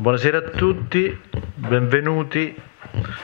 Buonasera a tutti, benvenuti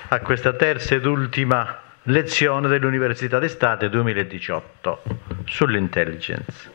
a questa terza ed ultima lezione dell'Università d'estate 2018 sull'intelligence.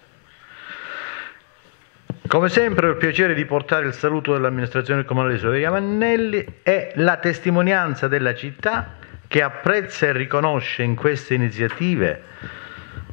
Come sempre ho il piacere di portare il saluto dell'amministrazione comunale di Soveria Mannelli e la testimonianza della città che apprezza e riconosce in queste iniziative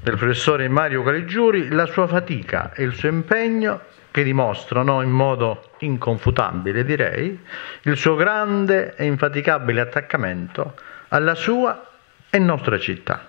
del professore Mario Caligiuri la sua fatica e il suo impegno che dimostrano in modo inconfutabile, direi, il suo grande e infaticabile attaccamento alla sua e nostra città.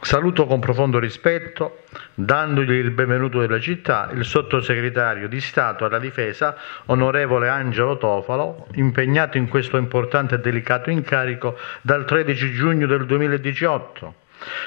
Saluto con profondo rispetto, dandogli il benvenuto della città, il sottosegretario di Stato alla Difesa, onorevole Angelo Tofalo, impegnato in questo importante e delicato incarico dal 13 giugno del 2018.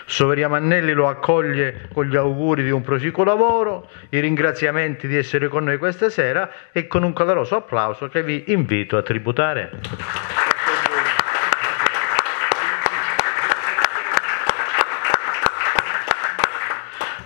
Soveria Mannelli lo accoglie con gli auguri di un proficuo lavoro, i ringraziamenti di essere con noi questa sera e con un caloroso applauso che vi invito a tributare.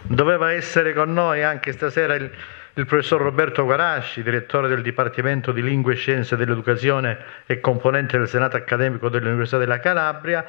Doveva essere con noi anche stasera il, il professor Roberto Guarasci, direttore del Dipartimento di Lingue e Scienze dell'Educazione e componente del Senato accademico dell'Università della Calabria,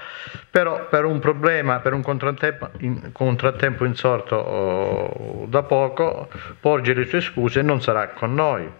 però per un problema, per un contrattempo, in, contrattempo insorto oh, da poco, porge le sue scuse e non sarà con noi.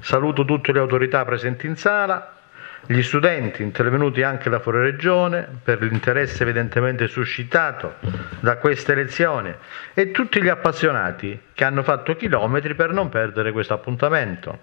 Saluto tutte le autorità presenti in sala, gli studenti intervenuti anche da fuori regione per l'interesse evidentemente suscitato da queste elezioni e tutti gli appassionati che hanno fatto chilometri per non perdere questo appuntamento.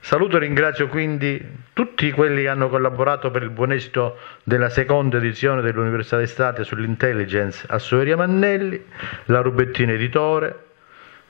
Saluto e ringrazio quindi tutti quelli che hanno collaborato per il buon esito della seconda edizione dell'Università d'Estate sull'intelligence a Soveria Mannelli, la Rubettina Editore,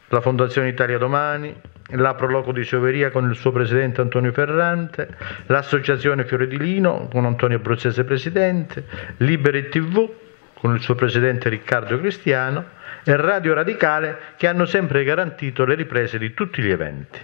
la Fondazione Italia Domani, la Proloco di Soveria con il suo presidente Antonio Ferrante, l'Associazione Fiore di Lino con Antonio Abruzzese presidente, Liberi TV con il suo presidente Riccardo Cristiano e Radio Radicale che hanno sempre garantito le riprese di tutti gli eventi.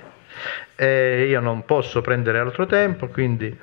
E io non posso prendere altro tempo, quindi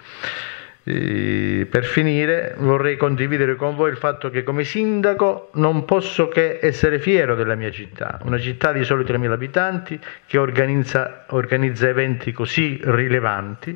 per finire vorrei condividere con voi il fatto che come sindaco non posso che essere fiero della mia città, una città di soli 3.000 abitanti che organizza, organizza eventi così rilevanti.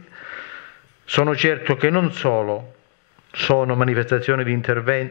Sono certo che non solo sono manifestazioni di,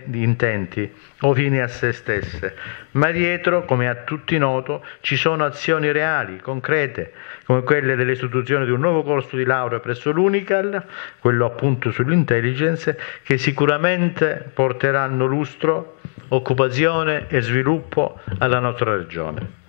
di, intenti o fini a se stesse, ma dietro, come a tutti noto, ci sono azioni reali, concrete, come quelle dell'istituzione di un nuovo corso di laurea presso l'Unical, quello appunto sull'intelligence, che sicuramente porteranno lustro, occupazione e sviluppo alla nostra regione.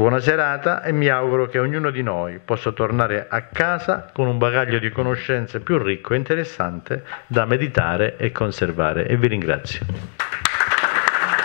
Buona serata e mi auguro che ognuno di noi possa tornare a casa con un bagaglio di conoscenze più ricco e interessante da meditare e conservare. E vi ringrazio.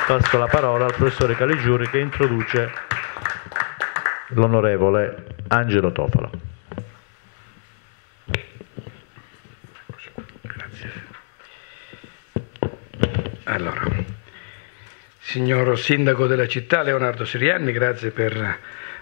Passo la parola al professore Caligiuri che introduce l'onorevole Angelo Topolo. Allora, signor Sindaco della città Leonardo Sirianni, grazie per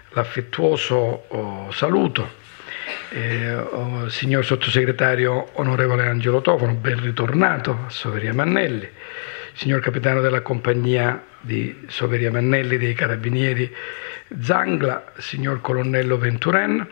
l'affettuoso oh, saluto. Eh, oh, signor Sottosegretario Onorevole Angelo Tofano, ben ritornato a Soveria Mannelli. Signor Capitano della Compagnia di Soveria Mannelli dei Carabinieri Zangla, signor colonnello Venturen,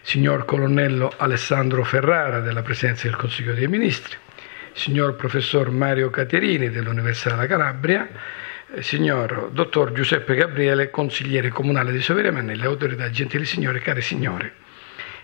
signor colonnello Alessandro Ferrara della Presidenza del Consiglio dei Ministri, signor professor Mario Caterini dell'Università della Calabria, signor dottor Giuseppe Gabriele, consigliere comunale di Soveria Mannelle, autorità, gentili signore, cari signori,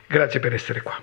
grazie per essere qua.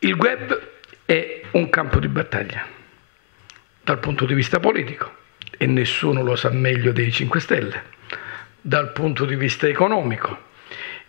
Il web è un campo di battaglia dal punto di vista politico e nessuno lo sa meglio dei 5 Stelle dal punto di vista economico,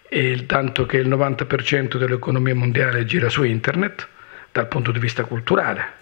e tanto che il 90% dell'economia mondiale gira su internet, dal punto di vista culturale,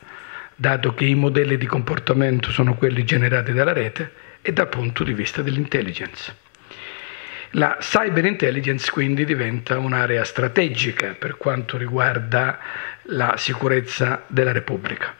dato che i modelli di comportamento sono quelli generati dalla rete, e dal punto di vista dell'intelligence. La cyber intelligence quindi diventa un'area strategica per quanto riguarda la sicurezza della Repubblica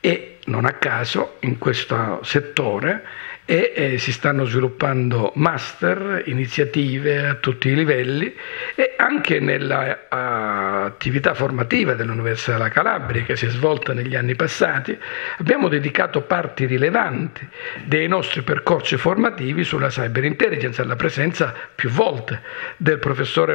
e non a caso in questo settore e eh, si stanno sviluppando master, iniziative a tutti i livelli e anche nell'attività formativa dell'Università della Calabria che si è svolta negli anni passati abbiamo dedicato parti rilevanti dei nostri percorsi formativi sulla cyber intelligence alla presenza più volte del professore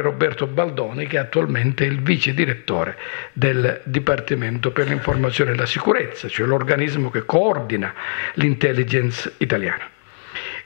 Roberto Baldoni che è attualmente il vice direttore del Dipartimento per l'informazione e la sicurezza, cioè l'organismo che coordina l'intelligence italiana.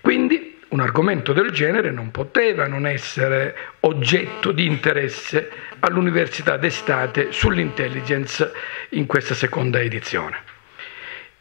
Quindi un argomento del genere non poteva non essere oggetto di interesse all'Università d'estate sull'intelligence in questa seconda edizione.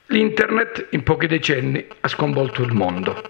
L'internet in pochi decenni ha sconvolto il mondo.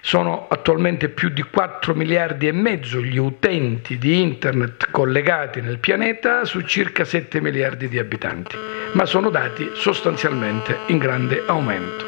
Sono attualmente più di 4 miliardi e mezzo gli utenti di internet collegati nel pianeta su circa 7 miliardi di abitanti, ma sono dati sostanzialmente in grande aumento.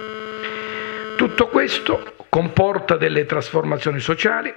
Tutto questo comporta delle trasformazioni sociali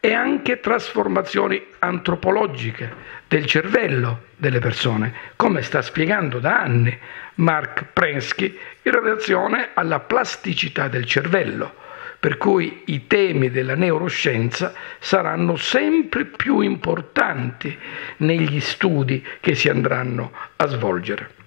e anche trasformazioni antropologiche del cervello delle persone, come sta spiegando da anni Mark Prensky in relazione alla plasticità del cervello, per cui i temi della neuroscienza saranno sempre più importanti negli studi che si andranno a svolgere.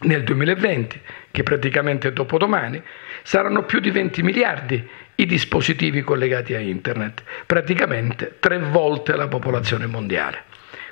Nel 2020, che praticamente è dopodomani, saranno più di 20 miliardi i dispositivi collegati a Internet, praticamente tre volte la popolazione mondiale.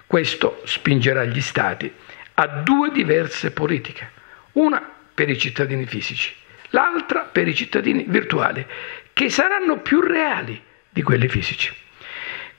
Questo spingerà gli Stati a due diverse politiche, una per i cittadini fisici, l'altra per i cittadini virtuali, che saranno più reali di quelli fisici.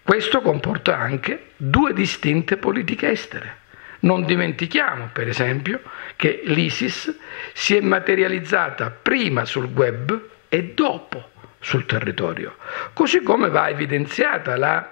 Questo comporta anche due distinte politiche estere. Non dimentichiamo, per esempio, che l'ISIS si è materializzata prima sul web e dopo sul territorio. Così come va evidenziata la,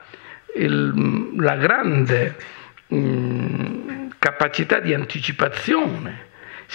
il, la grande mh, mm, capacità di anticipazione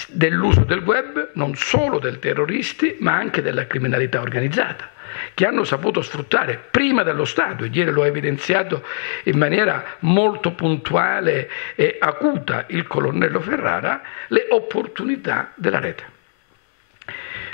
dell'uso del web non solo dei terroristi ma anche della criminalità organizzata che hanno saputo sfruttare prima dello Stato, e ieri lo ha evidenziato in maniera molto puntuale e acuta il colonnello Ferrara, le opportunità della rete.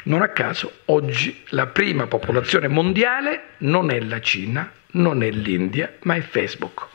Non a caso oggi la prima popolazione mondiale non è la Cina, non è l'India, ma è Facebook.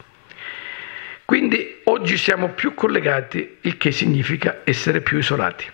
Quindi oggi siamo più collegati, il che significa essere più isolati.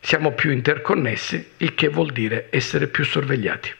Siamo più interconnessi, il che vuol dire essere più sorvegliati.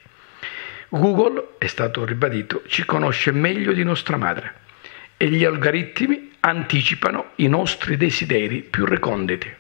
Google, è stato ribadito, ci conosce meglio di nostra madre e gli algoritmi anticipano i nostri desideri più reconditi.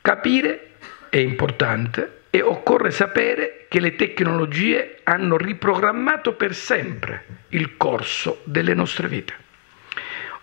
Capire è importante e occorre sapere che le tecnologie hanno riprogrammato per sempre il corso delle nostre vite.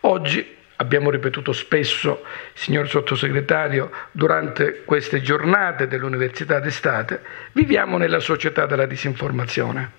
Oggi, abbiamo ripetuto spesso, signor sottosegretario, durante queste giornate dell'Università d'estate, viviamo nella società della disinformazione,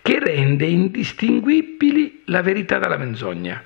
che rende indistinguibili la verità dalla menzogna.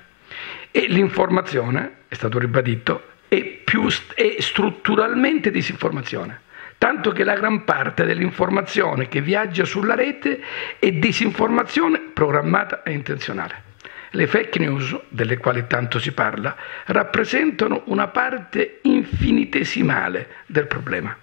E l'informazione, è stato ribadito, è, più, è strutturalmente disinformazione tanto che la gran parte dell'informazione che viaggia sulla rete è disinformazione programmata e intenzionale. Le fake news, delle quali tanto si parla, rappresentano una parte infinitesimale del problema.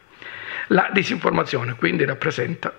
La disinformazione quindi rappresenta,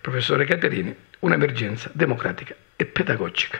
professore Caterini, un'emergenza democratica e pedagogica.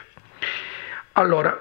Allora,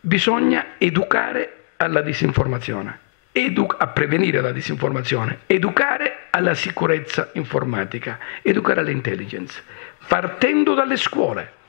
bisogna educare alla disinformazione edu- a prevenire la disinformazione, educare alla sicurezza informatica, educare all'intelligence, partendo dalle scuole.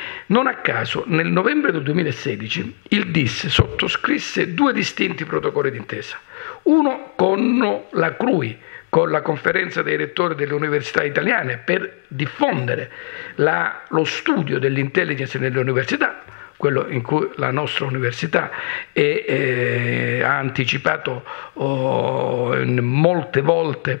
Non a caso, nel novembre del 2016, il DIS sottoscrisse due distinti protocolli d'intesa. Uno con la CRUI, con la conferenza dei rettori delle università italiane, per diffondere la, lo studio dell'intelligence nelle università, quello in cui la nostra università è, eh, ha anticipato oh, molte volte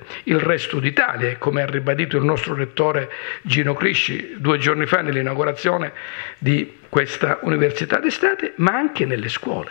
il resto d'Italia, come ha ribadito il nostro rettore Gino Crisci due giorni fa nell'inaugurazione di questa università d'estate, ma anche nelle scuole.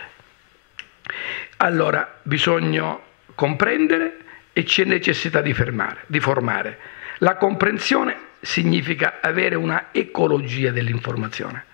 Allora bisogna comprendere e c'è necessità di, fermare, di formare. La comprensione significa avere una ecologia dell'informazione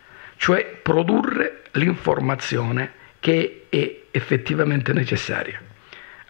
cioè produrre l'informazione che è effettivamente necessaria.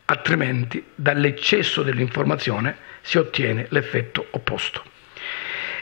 Altrimenti dall'eccesso dell'informazione si ottiene l'effetto opposto.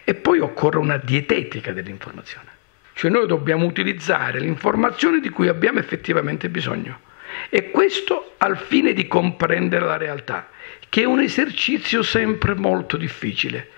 E poi occorre una dietetica dell'informazione. Cioè noi dobbiamo utilizzare l'informazione di cui abbiamo effettivamente bisogno. E questo al fine di comprendere la realtà, che è un esercizio sempre molto difficile.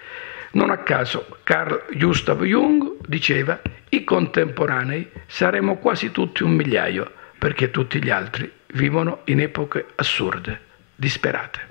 Non a caso Carl Gustav Jung diceva i contemporanei saremo quasi tutti un migliaio perché tutti gli altri vivono in epoche assurde, disperate.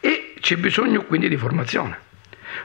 E c'è bisogno quindi di formazione.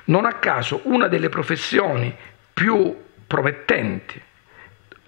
Non a caso una delle professioni più promettenti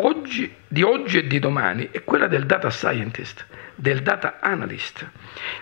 oggi, di oggi e di domani è quella del data scientist, del data analyst,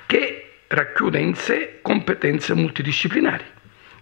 che racchiude in sé competenze multidisciplinari,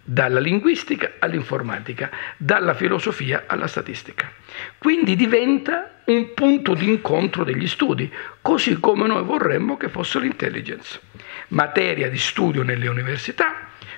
dalla linguistica all'informatica, dalla filosofia alla statistica. Quindi diventa un punto di incontro degli studi, così come noi vorremmo che fosse l'intelligence. Materia di studio nelle università,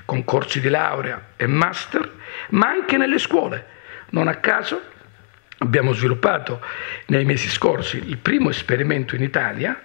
con corsi di laurea e master, ma anche nelle scuole. Non a caso Abbiamo sviluppato nei mesi scorsi il primo esperimento in Italia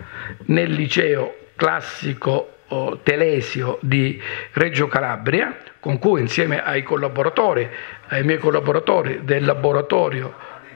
nel liceo classico oh, Telesio di Reggio Calabria, con cui insieme ai collaboratori, ai miei collaboratori del laboratorio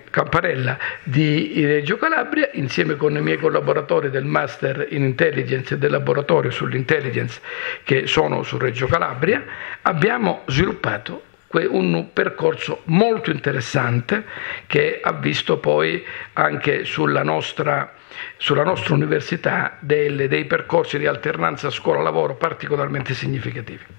Campanella di Reggio Calabria, insieme con i miei collaboratori del Master in Intelligence e del laboratorio sull'intelligence che sono su Reggio Calabria, abbiamo sviluppato un percorso molto interessante che ha visto poi anche sulla nostra, sulla nostra università delle, dei percorsi di alternanza scuola-lavoro particolarmente significativi.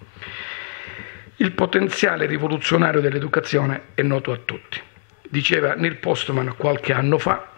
Il potenziale rivoluzionario dell'educazione è noto a tutti. Diceva Neil Postman qualche anno fa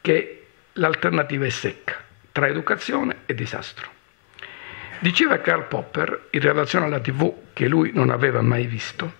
che l'alternativa è secca tra educazione e disastro. Diceva Karl Popper in relazione alla TV che lui non aveva mai visto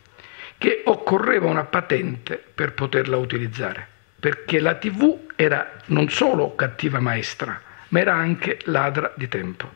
che occorreva una patente per poterla utilizzare, perché la TV era non solo cattiva maestra, ma era anche ladra di tempo.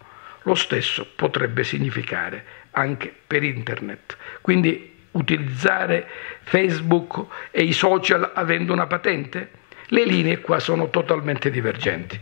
Lo stesso potrebbe significare anche per internet. Quindi utilizzare Facebook e i social avendo una patente? Le linee qua sono totalmente divergenti.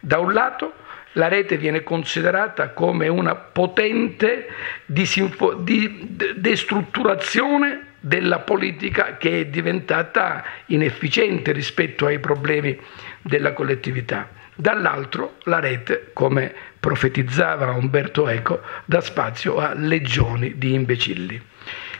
Da un lato la rete viene considerata come una potente destrutturazione della politica che è diventata inefficiente rispetto ai problemi della collettività. Dall'altro la rete, come profetizzava Umberto Eco, dà spazio a legioni di imbecilli.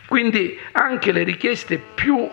Quindi anche le richieste più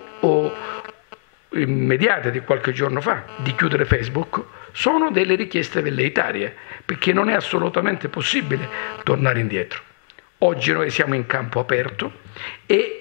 immediate di qualche giorno fa di chiudere Facebook sono delle richieste velleitarie, perché non è assolutamente possibile tornare indietro. Oggi noi siamo in campo aperto e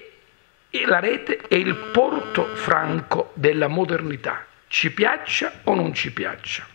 e la rete è il porto franco della modernità, ci piaccia o non ci piaccia.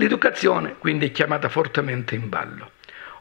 L'educazione quindi è chiamata fortemente in ballo.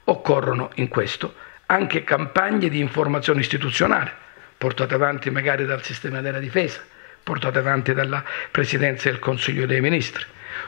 Occorrono in questo anche campagne di informazione istituzionale, portate avanti magari dal sistema della difesa, portate avanti dalla Presidenza del Consiglio dei Ministri.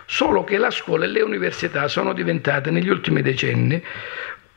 Solo che la scuola e le università sono diventate negli ultimi decenni,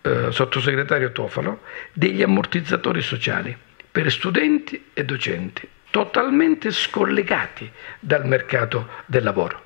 eh, sottosegretario Tofalo, degli ammortizzatori sociali per studenti e docenti, totalmente scollegati dal mercato del lavoro.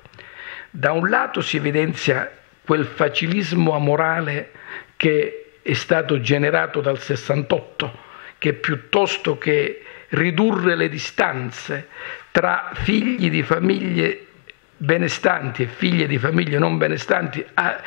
Da un lato si evidenzia quel facilismo amorale che è stato generato dal 68, che piuttosto che ridurre le distanze tra figli di famiglie benestanti e figlie di famiglie non benestanti ha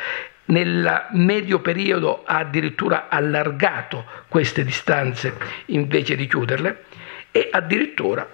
nel medio periodo ha addirittura allargato queste distanze invece di chiuderle e addirittura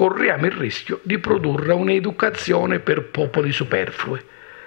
corriamo il rischio di produrre un'educazione per popoli superflui,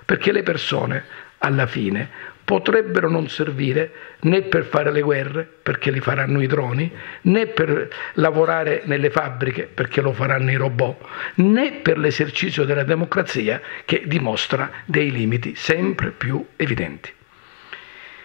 perché le persone alla fine potrebbero non servire né per fare le guerre, perché li faranno i droni, né per lavorare nelle fabbriche, perché lo faranno i robot, né per l'esercizio della democrazia, che dimostra dei limiti sempre più evidenti.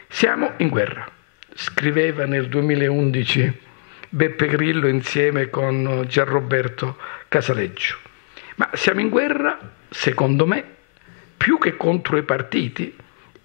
Siamo in guerra, scriveva nel 2011 Beppe Grillo insieme con Gianroberto Casaleggio. Ma siamo in guerra, secondo me, più che contro i partiti,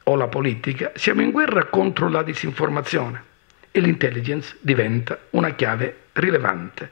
o la politica, siamo in guerra contro la disinformazione e l'intelligence diventa una chiave rilevante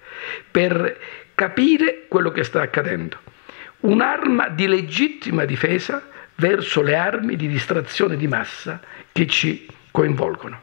per capire quello che sta accadendo. Un'arma di legittima difesa verso le armi di distrazione di massa che ci coinvolgono.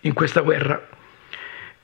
In questa guerra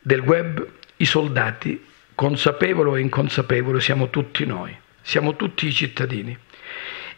del web, i soldati, consapevoli o inconsapevoli, siamo tutti noi, siamo tutti i cittadini.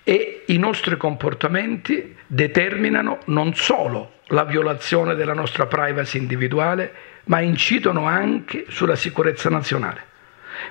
E i nostri comportamenti determinano non solo la violazione della nostra privacy individuale, ma incidono anche sulla sicurezza nazionale,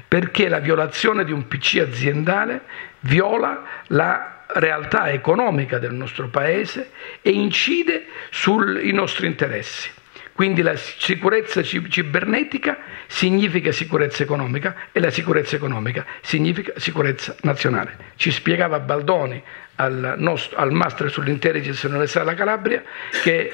perché la violazione di un PC aziendale viola la realtà economica del nostro paese e incide sui nostri interessi. Quindi la sicurezza cibernetica significa sicurezza economica e la sicurezza economica significa sicurezza nazionale. Ci spiegava Baldoni al, nostro, al master sull'intelligence dell'Università della Calabria che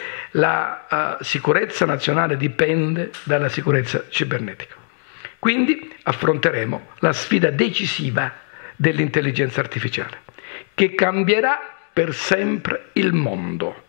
la uh, sicurezza nazionale dipende dalla sicurezza cibernetica. Quindi affronteremo la sfida decisiva dell'intelligenza artificiale, che cambierà per sempre il mondo,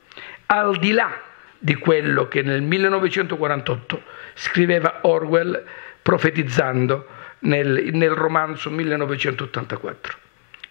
al di là di quello che nel 1948 scriveva Orwell profetizzando nel, nel romanzo 1984.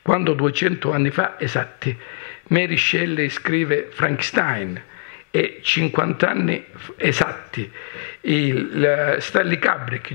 Quando 200 anni fa esatti Mary Shelley scrive Frankenstein e 50 anni esatti il Stanley Kubrick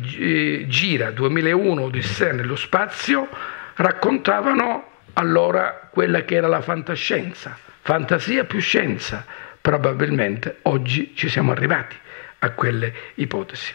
gira 2001 Odissea nello spazio, raccontavano allora quella che era la fantascienza, fantasia più scienza, probabilmente oggi ci siamo arrivati a quelle ipotesi.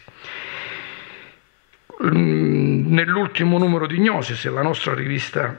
Mm, nell'ultimo numero di Gnosis, la nostra rivista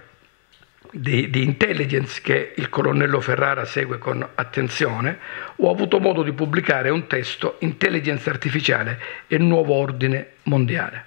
di, di, intelligence che il colonnello Ferrara segue con attenzione, ho avuto modo di pubblicare un testo Intelligenza artificiale e nuovo ordine mondiale.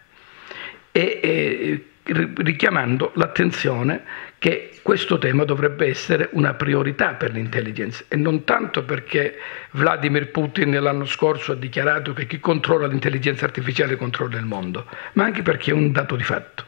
E, e richiamando l'attenzione che questo tema dovrebbe essere una priorità per l'intelligence e non tanto perché Vladimir Putin l'anno scorso ha dichiarato che chi controlla l'intelligenza artificiale controlla il mondo, ma anche perché è un dato di fatto.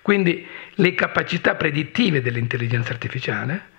Quindi le capacità predittive dell'intelligenza artificiale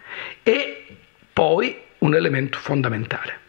e poi un elemento fondamentale.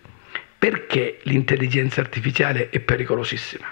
Perché l'intelligenza artificiale è pericolosissima?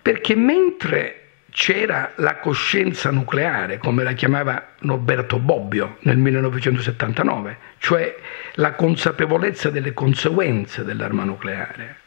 Perché mentre c'era la coscienza nucleare, come la chiamava Norberto Bobbio nel 1979, cioè la consapevolezza delle conseguenze dell'arma nucleare.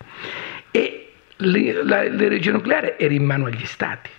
E l'energia nucleare era in mano agli stati.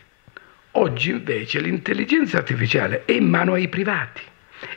Oggi invece l'intelligenza artificiale è in mano ai privati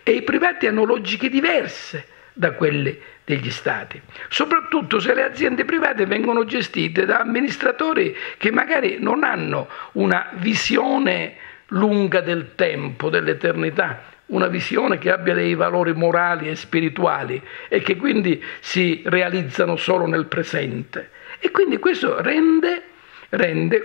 e i privati hanno logiche diverse da quelle degli stati, soprattutto se le aziende private vengono gestite da amministratori che magari non hanno una visione lunga del tempo, dell'eternità, una visione che abbia dei valori morali e spirituali e che quindi si realizzano solo nel presente. E quindi questo rende, rende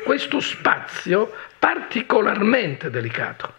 questo spazio particolarmente delicato.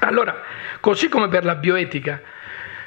Allora, così come per la bioetica,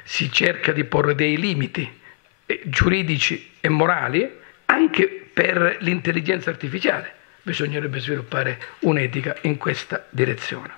si cerca di porre dei limiti eh, giuridici e morali anche per l'intelligenza artificiale. Bisognerebbe sviluppare un'etica in questa direzione.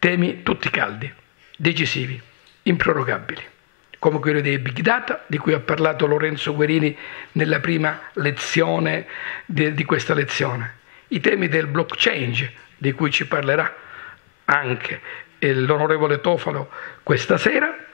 Temi tutti caldi, decisivi, improrogabili, come quello dei big data, di cui ha parlato Lorenzo Guerini nella prima lezione di, di questa lezione, i temi del blockchain, di cui ci parlerà anche l'onorevole Tofalo questa sera,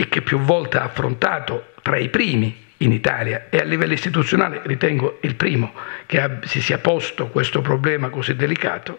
e che più volte ha affrontato tra i primi in Italia e a livello istituzionale ritengo il primo che si sia posto questo problema così delicato,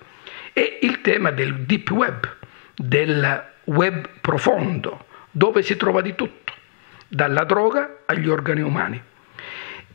è il tema del deep web, del web profondo, dove si trova di tutto, dalla droga agli organi umani.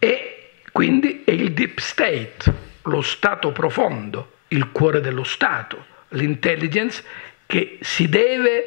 E quindi è il deep state, lo stato profondo, il cuore dello Stato, l'intelligence che si deve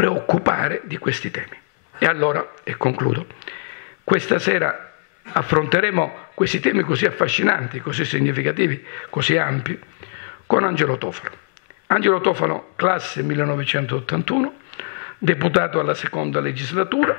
preoccupare di questi temi. E allora, e concludo, questa sera affronteremo questi temi così affascinanti, così significativi, così ampi, con Angelo Tofano. Angelo Tofano, classe 1981, deputato alla seconda legislatura,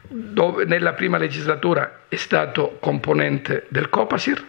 dove nella prima legislatura è stato componente del Copasir,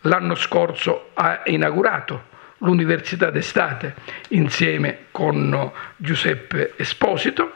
l'anno scorso ha inaugurato l'Università d'estate insieme con Giuseppe Esposito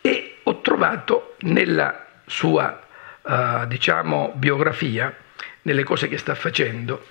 e ho trovato nella sua uh, diciamo, biografia, nelle cose che sta facendo,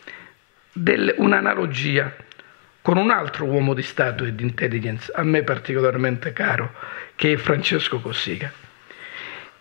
del, un'analogia con un altro uomo di Stato e di intelligence, a me particolarmente caro, che è Francesco Cossiga.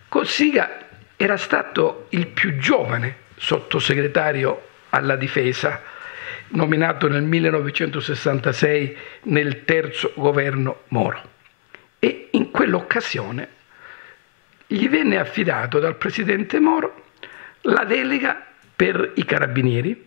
Cossiga era stato il più giovane sottosegretario alla difesa, nominato nel 1966 nel terzo governo Moro. E in quell'occasione gli venne affidato dal presidente Moro la delega per i carabinieri,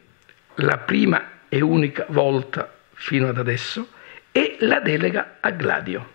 la prima e unica volta fino ad adesso, e la delega a Gladio.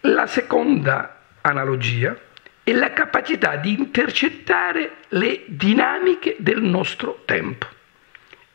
La seconda analogia è la capacità di intercettare le dinamiche del nostro tempo.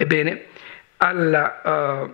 Ebbene, alla,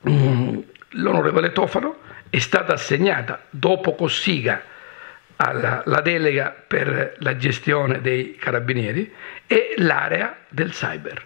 uh, l'onorevole Tofano è stata assegnata dopo Cossiga alla, la delega per la gestione dei carabinieri e l'area del cyber.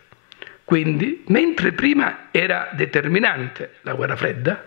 Quindi, mentre prima era determinante la guerra fredda,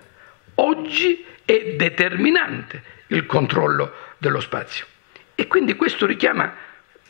oggi è determinante il controllo dello spazio. E quindi questo richiama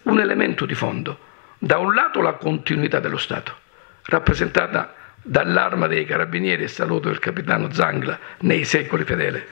un elemento di fondo. Da un lato la continuità dello Stato, rappresentata dall'arma dei carabinieri, saluto il capitano Zangla, nei secoli fedele,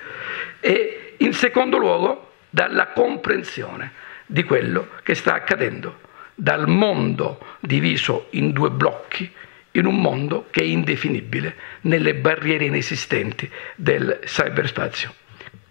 e in secondo luogo dalla comprensione di quello che sta accadendo, dal mondo diviso in due blocchi, in un mondo che è indefinibile nelle barriere inesistenti del cyberspazio.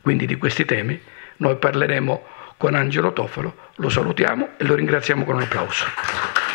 Quindi di questi temi noi parleremo con Angelo Tofalo, lo salutiamo e lo ringraziamo con un applauso.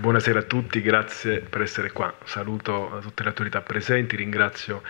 Buonasera a tutti, grazie per essere qua. Saluto tutte le autorità presenti, ringrazio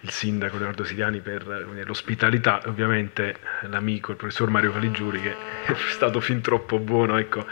il sindaco Leonardo Siriani per l'ospitalità e ovviamente l'amico, il professor Mario Caligiuri che è stato fin troppo buono ecco,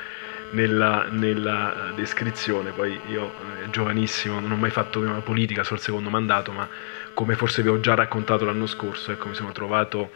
nella, nella, descrizione. Poi io, eh, giovanissimo, non ho mai fatto una politica, il secondo mandato, ma come forse vi ho già raccontato l'anno scorso, ecco, mi sono trovato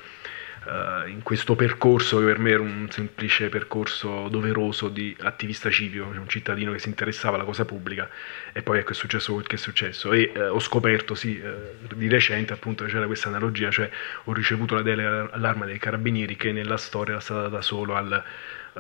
uh, in questo percorso che per me era un semplice percorso doveroso di attivista civico, un cittadino che si interessava alla cosa pubblica e poi ecco è successo quel che è successo e uh, ho scoperto sì, uh, di recente appunto c'era questa analogia, cioè ho ricevuto la delega all'arma dei carabinieri che nella storia era stata data solo al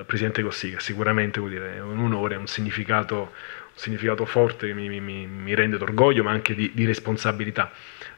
Presidente Cossiga, sicuramente dire, è un onore, un significato, un significato forte che mi, mi, mi rende d'orgoglio ma anche di, di responsabilità.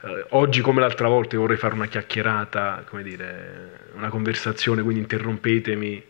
Eh, oggi come l'altra volta vorrei fare una chiacchierata, come dire, una conversazione, quindi interrompetemi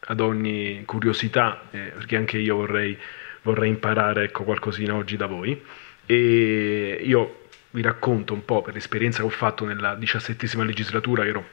ad ogni curiosità, eh, perché anche io vorrei, vorrei imparare ecco, qualcosina oggi da voi. E io vi racconto un po' per l'esperienza che ho fatto nella diciassettesima legislatura, ero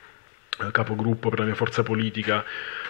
eh, capogruppo per la mia forza politica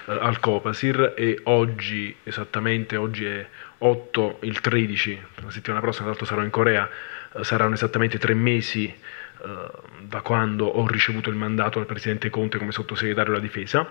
eh, al Copasir e oggi, esattamente oggi è 8, il 13, la settimana prossima tra l'altro sarò in Corea, saranno esattamente tre mesi eh, da quando ho ricevuto il mandato dal Presidente Conte come sottosegretario alla difesa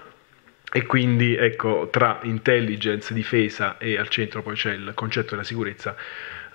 e quindi ecco tra intelligence, difesa e al centro poi c'è il concetto della sicurezza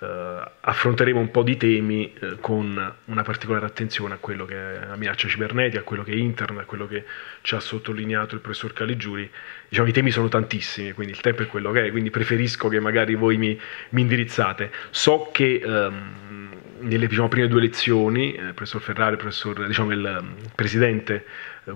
eh, affronteremo un po' di temi eh, con una particolare attenzione a quello che è la minaccia cibernetica, a quello che è internet, a quello che ci ha sottolineato il professor Caligiuri. Diciamo, i temi sono tantissimi, quindi il tempo è quello che è, quindi preferisco che magari voi mi, mi indirizzate. So che ehm, nelle diciamo, prime due lezioni, eh, il professor Ferrari, professor, diciamo, il presidente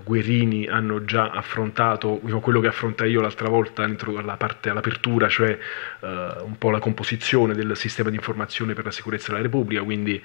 Guerini hanno già affrontato diciamo, quello che affrontai io l'altra volta alla parte, all'apertura, cioè uh, un po' la composizione del sistema di informazione per la sicurezza della Repubblica, quindi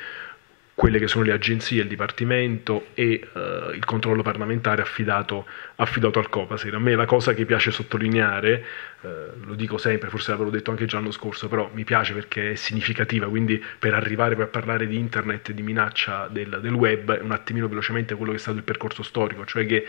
quelle che sono le agenzie, il Dipartimento e uh, il controllo parlamentare affidato, affidato, al Copasir. A me la cosa che piace sottolineare, uh, lo dico sempre, forse l'avevo detto anche già l'anno scorso, però mi piace perché è significativa, quindi per arrivare poi a parlare di internet e di minaccia del, del web, un attimino velocemente quello che è stato il percorso storico, cioè che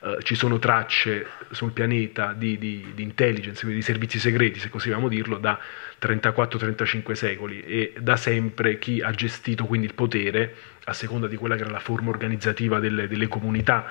uh, ci sono tracce sul pianeta di, di, di intelligence, quindi di servizi segreti, se così vogliamo dirlo, da 34-35 secoli e da sempre chi ha gestito quindi il potere, a seconda di quella che era la forma organizzativa delle, delle comunità,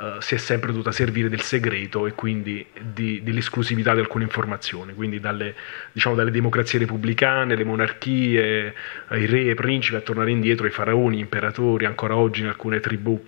Uh, si è sempre dovuta servire del segreto e quindi di, dell'esclusività di alcune informazioni, quindi dalle, diciamo, dalle democrazie repubblicane, le monarchie, ai re e principi, a tornare indietro ai faraoni, imperatori, ancora oggi in alcune tribù,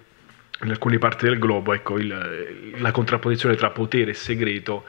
in alcune parti del globo, ecco, il, la contrapposizione tra potere e segreto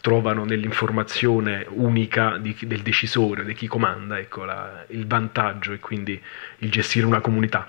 trovano nell'informazione unica di, del decisore, di chi comanda, ecco, la, il vantaggio e quindi il gestire una comunità.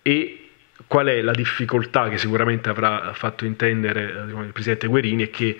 E qual è la difficoltà che sicuramente avrà fatto intendere diciamo, il presidente Guerini è che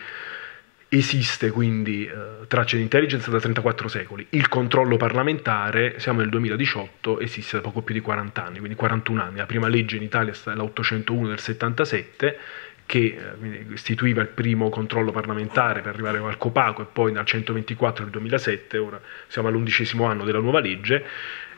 esiste quindi eh, tracce di intelligence da 34 secoli. Il controllo parlamentare, siamo nel 2018, esiste da poco più di 40 anni, quindi 41 anni. La prima legge in Italia è stata l'801 del 77 che eh, istituiva il primo controllo parlamentare per arrivare al Copaco e poi dal 124 del 2007, ora siamo all'undicesimo anno della nuova legge,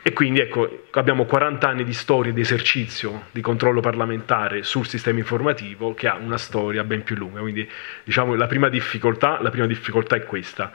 e quindi ecco, abbiamo 40 anni di storia di esercizio di controllo parlamentare sul sistema informativo che ha una storia ben più lunga. Quindi diciamo la prima difficoltà, la prima difficoltà è questa.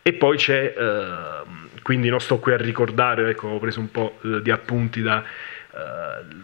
E poi c'è, eh, quindi non sto qui a ricordare, ecco, ho preso un po' eh, di appunti da eh,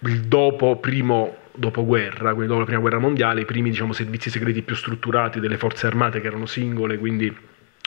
il dopo primo dopoguerra, quindi dopo la prima guerra mondiale, i primi diciamo, servizi segreti più strutturati delle forze armate che erano singole, quindi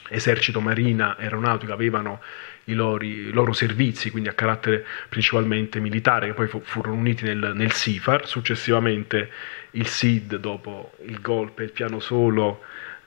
esercito, marina, aeronautica, avevano i loro, i loro, servizi, quindi a carattere principalmente militare, che poi furono uniti nel, nel SIFAR, successivamente il SID dopo il golpe, il piano solo,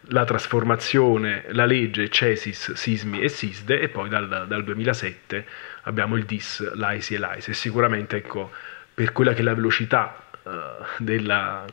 la trasformazione, la legge CESIS, SISMI e SISDE e poi dal, dal 2007 abbiamo il DIS, l'AISI e l'AIS e sicuramente ecco, per quella che è la velocità uh, della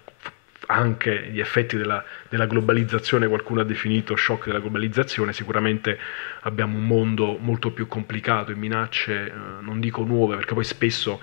anche gli effetti della, della, globalizzazizione, qualcuno ha definito shock della globalizzazione, sicuramente abbiamo un mondo molto più complicato e minacce, eh, non dico nuove, perché poi spesso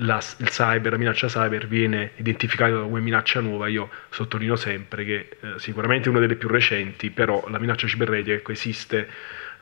la, cyber, la minaccia cyber viene identificata come minaccia nuova, io sottolineo sempre che eh, sicuramente è una delle più recenti, però la minaccia cibernetica esiste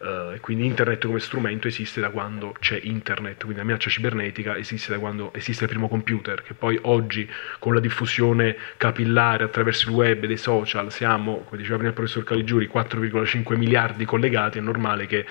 Uh, quindi internet come strumento esiste da quando c'è internet, quindi la minaccia cibernetica esiste da quando esiste il primo computer, che poi oggi con la diffusione capillare attraverso il web e dei social siamo, come diceva prima il professor Caligiuri, 4,5 miliardi collegati, è normale che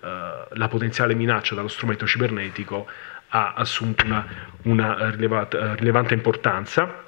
uh, la potenziale minaccia dallo strumento cibernetico ha assunto una, una rilevante importanza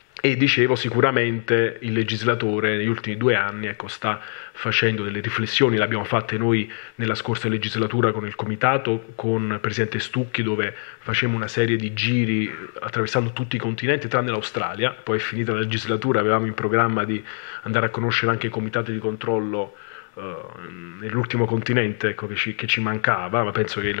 e dicevo sicuramente il legislatore negli ultimi due anni ecco, sta facendo delle riflessioni, le abbiamo fatte noi nella scorsa legislatura con il comitato, con il Presidente Stucchi dove facemmo una serie di giri attraversando tutti i continenti tranne l'Australia, poi è finita la legislatura, avevamo in programma di andare a conoscere anche i comitati di controllo Uh, nell'ultimo continente ecco, che, ci, che, ci, mancava, ma penso che il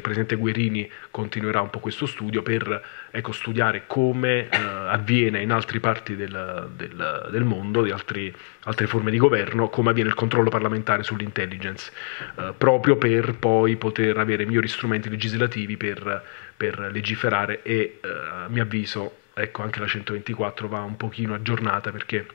Presidente Guerini continuerà un po' questo studio per ecco, studiare come uh, avviene in altre parti del, del, del mondo, di altri, altre forme di governo, come avviene il controllo parlamentare sull'intelligence, uh, proprio per poi poter avere migliori strumenti legislativi per, per legiferare e a mio avviso ecco, anche la 124 va un pochino aggiornata perché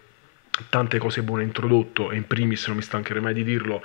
tante cose buone introdotto e in primis, non mi stancherei mai di dirlo,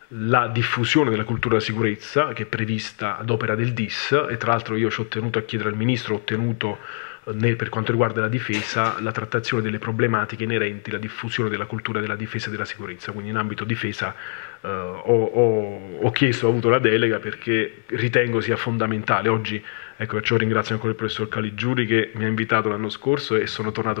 la diffusione della cultura della sicurezza che è prevista ad opera del DIS e tra l'altro io ci ho tenuto a chiedere al Ministro, ho ottenuto eh, per quanto riguarda la difesa la trattazione delle problematiche inerenti alla diffusione della cultura della difesa e della sicurezza, quindi in ambito difesa eh, ho, ho, ho chiesto, ho avuto la delega perché ritengo sia fondamentale. Oggi Ecco, perciò ringrazio ancora il professor Caligiuri che mi ha invitato l'anno scorso e sono tornato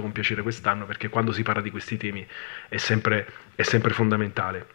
con piacere quest'anno perché quando si parla di questi temi è sempre, è sempre fondamentale.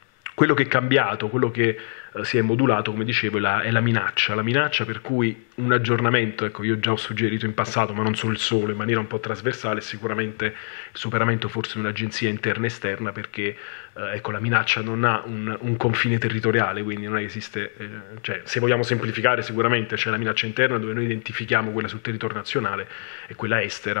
Quello che è cambiato, quello che eh, si è modulato, come dicevo, è la, è la, minaccia. La minaccia per cui un aggiornamento, ecco, io già ho suggerito in passato, ma non solo il solo, in maniera un po' trasversale, sicuramente il superamento forse di un'agenzia interna e esterna perché eh, ecco, la minaccia non ha un, un, confine territoriale, quindi non esiste, eh, cioè, se vogliamo semplificare sicuramente c'è la minaccia interna dove noi identifichiamo quella sul territorio nazionale e quella estera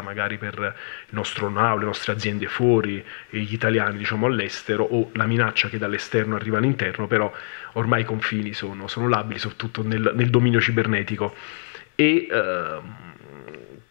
magari per il nostro know le nostre aziende fuori gli italiani diciamo all'estero o la minaccia che dall'esterno arriva all'interno, però ormai i confini sono, sono labili soprattutto nel, nel dominio cibernetico. E, eh,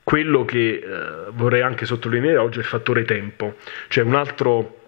quello che eh, vorrei anche sottolineare oggi è il fattore tempo, cioè un altro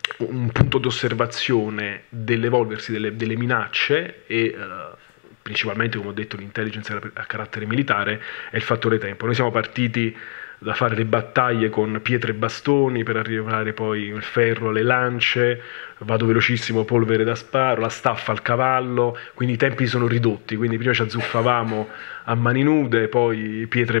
un punto d'osservazione dell'evolversi delle, delle minacce e uh, principalmente, come ho detto, l'intelligence a carattere militare è il fattore tempo. Noi siamo partiti da fare le battaglie con pietre e bastoni per arrivare poi al ferro, le lance, vado velocissimo, polvere da sparo, la staffa al cavallo, quindi i tempi sono ridotti, quindi prima ci azzuffavamo a mani nude, poi pietre e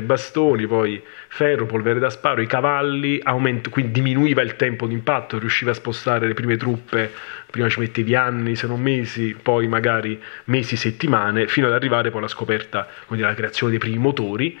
bastoni, poi ferro, polvere da sparo, i cavalli, aumento, quindi diminuiva il tempo di impatto, riusciva a spostare le prime truppe, prima ci mettevi anni, se non mesi, poi magari mesi, settimane, fino ad arrivare poi alla scoperta, quindi alla creazione dei primi motori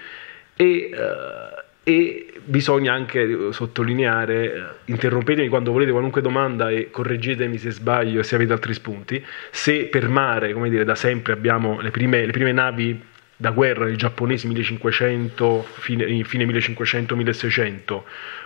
e... Uh, e bisogna anche sottolineare, eh, interrompetemi quando volete qualunque domanda e correggetemi se sbaglio se avete altri spunti, se per mare, come dire, da sempre abbiamo le prime, le prime navi da guerra dei giapponesi 1500, fine, fine 1500-1600,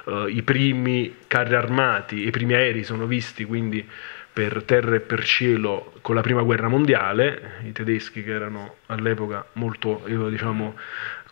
eh, i primi carri armati, i primi aerei sono visti quindi per terra e per cielo con la prima guerra mondiale, i tedeschi che erano all'epoca molto, diciamo,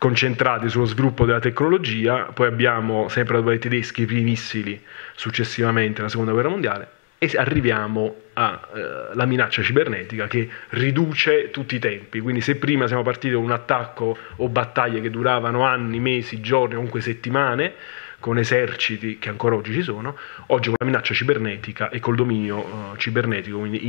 concentrati sullo sviluppo della tecnologia, poi abbiamo sempre dopo i tedeschi i primi missili successivamente alla seconda guerra mondiale e arriviamo alla eh, minaccia cibernetica che riduce tutti i tempi. Quindi se prima siamo partiti con un attacco o battaglie che duravano anni, mesi, giorni, comunque settimane, con eserciti che ancora oggi ci sono, oggi con la minaccia cibernetica e col dominio uh, cibernetico, quindi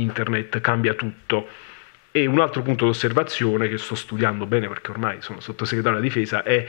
internet cambia tutto. E un altro punto d'osservazione che sto studiando bene perché ormai sono sottosegretario della difesa è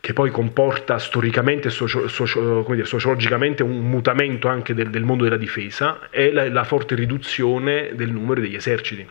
che poi comporta storicamente e socio, socio, dire, sociologicamente un mutamento anche del, del, mondo della difesa, è la, la forte riduzione del numero degli eserciti.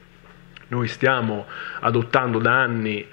Noi stiamo adottando da anni eh,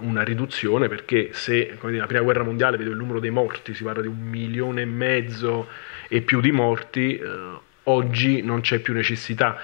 una riduzione perché se come dire, la prima guerra mondiale vedo il numero dei morti, si parla di un milione e mezzo e più di morti, eh, oggi non c'è più necessità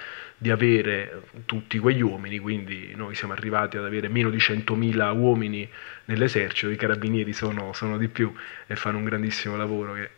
di avere tutti quegli uomini, quindi noi siamo arrivati ad avere meno di 100.000 uomini nell'esercito, i carabinieri sono, sono di più e fanno un grandissimo lavoro che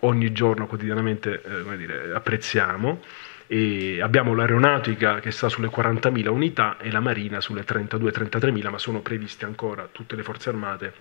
ogni giorno quotidianamente eh, dire, apprezziamo. E abbiamo l'aeronautica che sta sulle 40.000 unità e la marina sulle 32-33.000, ma sono previste ancora tutte le forze armate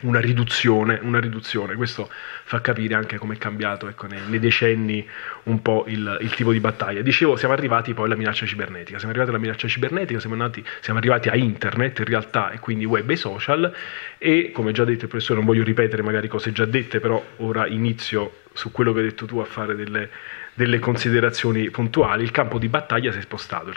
una riduzione, una riduzione. Questo fa capire anche come è cambiato ecco, nei, nei, decenni un po' il, il, tipo di battaglia. Dicevo, siamo arrivati poi alla minaccia cibernetica, siamo arrivati alla minaccia cibernetica, siamo, andati, siamo arrivati a internet in realtà e quindi web e social e come già detto il professore, non voglio ripetere magari cose già dette, però ora inizio su quello che hai detto tu a fare delle, delle considerazioni puntuali, il campo di battaglia si è spostato, il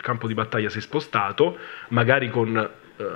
campo di battaglia si è spostato, magari con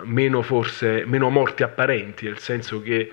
meno, forse, meno morti apparenti, nel senso che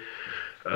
uh,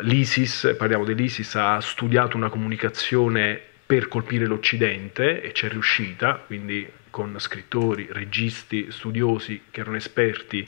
l'ISIS, parliamo dell'ISIS, ha studiato una comunicazione per colpire l'Occidente e ci è riuscita, quindi con scrittori, registi, studiosi che erano esperti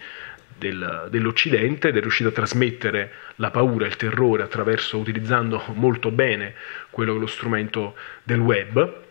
del, dell'Occidente ed è riuscito a trasmettere la paura il terrore attraverso, utilizzando molto bene quello che è lo strumento del web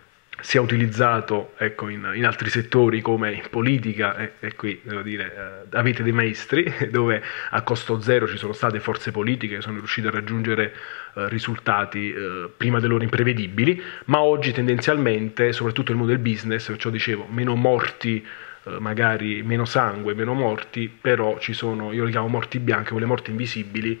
sia utilizzato ecco, in, in, altri settori come in politica, e, e qui devo dire, eh, avete dei maestri, dove a costo zero ci sono state forze politiche che sono riuscite a raggiungere eh, risultati eh, prima dell'ora imprevedibili, ma oggi tendenzialmente, soprattutto nel mondo del business, perciò dicevo, meno morti eh, magari meno sangue, meno morti, però ci sono, io le chiamo morti bianche, quelle morti invisibili,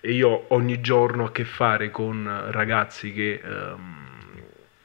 e io ogni giorno ho a che fare con ragazzi che ehm,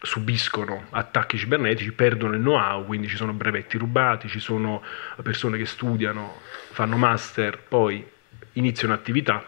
subiscono attacchi cibernetici, perdono il know-how, quindi ci sono brevetti rubati, ci sono persone che studiano, fanno master, poi iniziano attività,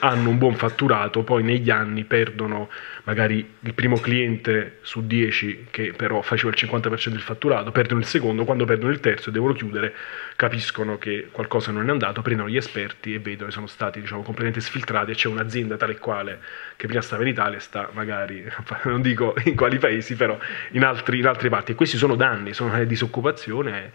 hanno un buon fatturato, poi negli anni perdono magari il primo cliente su 10 che però faceva il 50% del fatturato, perdono il secondo, quando perdono il terzo devono chiudere, capiscono che qualcosa non è andato, prendono gli esperti e vedono che sono stati diciamo, completamente sfiltrati e c'è un'azienda tale e quale che prima stava in Italia e sta magari, non dico in quali paesi, però in, altri, in altre parti. E questi sono danni, sono una disoccupazione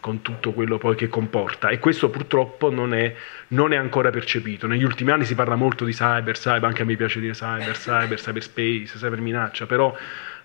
con tutto quello poi che comporta e questo purtroppo non è, non è ancora percepito. Negli ultimi anni si parla molto di cyber, cyber, anche a me piace dire cyber, cyber, cyberspace, cyber minaccia, però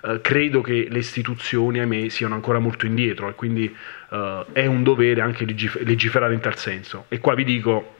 eh, credo che le istituzioni, a me, siano ancora molto indietro e quindi eh, è un dovere anche legiferare in tal senso. E qua vi dico,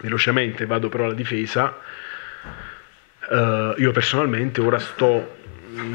velocemente vado però alla difesa, Uh, io personalmente ora sto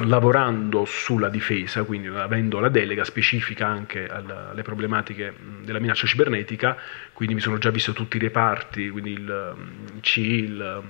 lavorando sulla difesa, quindi avendo la delega specifica anche alle problematiche della minaccia cibernetica, quindi mi sono già visto tutti i reparti, quindi il CI, il,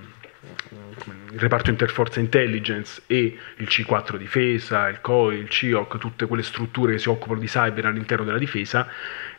il reparto interforza intelligence e il C4 difesa, il COI, il CIOC, tutte quelle strutture che si occupano di cyber all'interno della difesa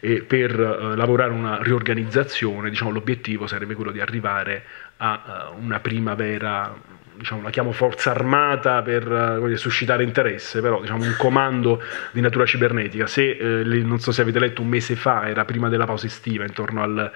e per uh, lavorare una riorganizzazione, diciamo, l'obiettivo sarebbe quello di arrivare a uh, una primavera diciamo, la chiamo forza armata per eh, dire, suscitare interesse, però diciamo, un comando di natura cibernetica. Se, eh, non so se avete letto, un mese fa, era prima della pausa estiva, intorno al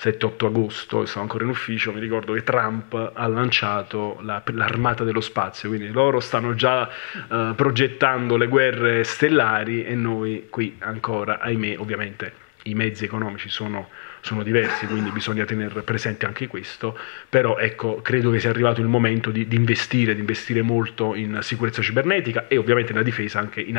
7-8 agosto, stavo ancora in ufficio, mi ricordo che Trump ha lanciato la, l'armata dello spazio, quindi loro stanno già eh, progettando le guerre stellari e noi qui ancora, ahimè, ovviamente i mezzi economici sono sono diversi, quindi bisogna tenere presente anche questo, però ecco, credo che sia arrivato il momento di, di, investire, di investire molto in sicurezza cibernetica e ovviamente nella difesa anche in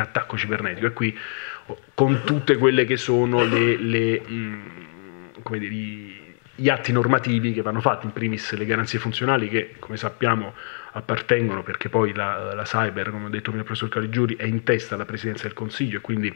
attacco cibernetico. E qui con tutte quelle che sono le, le, mh, dire, gli atti normativi che vanno fatti, in primis le garanzie funzionali che come sappiamo appartengono perché poi la, la cyber, come ha detto il professor Caligiuri, è in testa alla Presidenza del Consiglio e quindi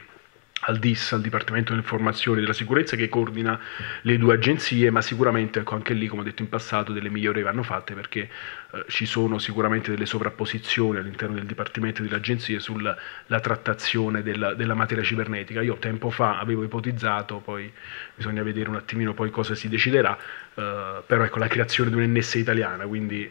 al DIS, al Dipartimento delle Informazioni e della Sicurezza, che coordina le due agenzie, ma sicuramente ecco, anche lì, come ho detto in passato, delle migliori vanno fatte perché eh, ci sono sicuramente delle sovrapposizioni all'interno del Dipartimento e delle agenzie sulla trattazione della, della, materia cibernetica. Io tempo fa avevo ipotizzato, poi bisogna vedere un attimino poi cosa si deciderà, eh, però ecco la creazione di un'NS italiana, quindi eh,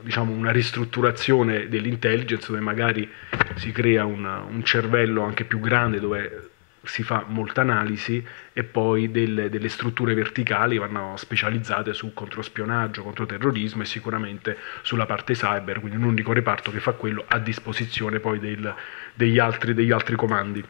diciamo una ristrutturazione dell'intelligence dove magari si crea una, un cervello anche più grande dove si fa molta analisi e poi delle, delle, strutture verticali vanno specializzate su controspionaggio, controterrorismo e sicuramente sulla parte cyber, quindi un unico reparto che fa quello a disposizione poi del, degli, altri, degli, altri, comandi.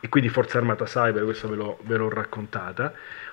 E quindi Forza Armata Cyber, questa ve l'ho, ve l'ho raccontata.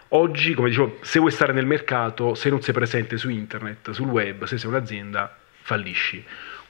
Oggi, come dicevo, se vuoi stare nel mercato, se non sei presente su internet, sul web, se sei un'azienda, fallisci.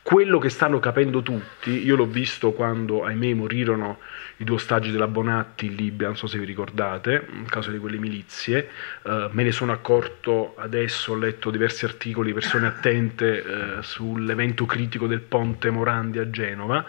Quello che stanno capendo tutti, io l'ho visto quando, ahimè, morirono i due ostaggi della Bonatti in Libia, non so se vi ricordate, in caso di quelle milizie, uh, me ne sono accorto adesso, ho letto diversi articoli, persone attente uh, sull'evento critico del ponte Morandi a Genova,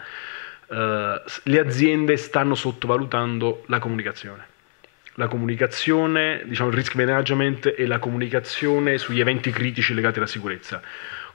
uh, le aziende stanno sottovalutando la comunicazione. La comunicazione, diciamo il risk management e la comunicazione sugli eventi critici legati alla sicurezza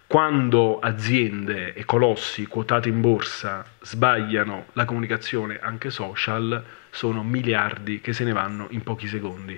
quando aziende e colossi quotati in borsa sbagliano la comunicazione anche social, sono miliardi che se ne vanno in pochi secondi.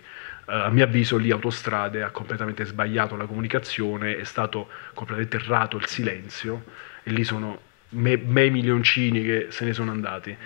Uh, a mio avviso lì Autostrade ha completamente sbagliato la comunicazione, è stato completamente errato il silenzio e lì sono me, me milioncini che se ne sono andati.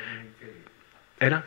Era?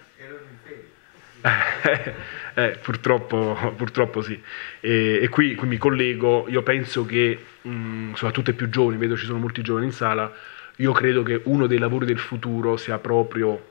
eh, purtroppo, purtroppo, sì. E, e qui, qui, mi collego, io penso che, mh, soprattutto ai più giovani, vedo ci sono molti giovani in sala, io credo che uno dei lavori del futuro sia proprio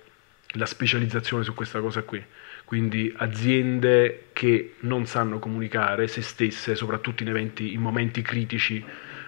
la specializzazione su questa cosa qui. Quindi aziende che non sanno comunicare se stesse, soprattutto in, eventi, in momenti critici,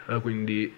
eh, quindi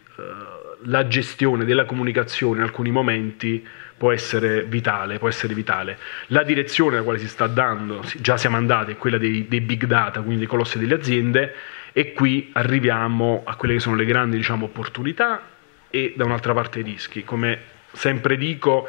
la gestione della comunicazione in alcuni momenti può essere vitale, può essere vitale. La direzione alla quale si sta dando, già siamo andati, è quella dei, dei big data, quindi dei colossi delle aziende, e qui arriviamo a quelle che sono le grandi diciamo, opportunità e da un'altra parte i rischi. Come sempre dico,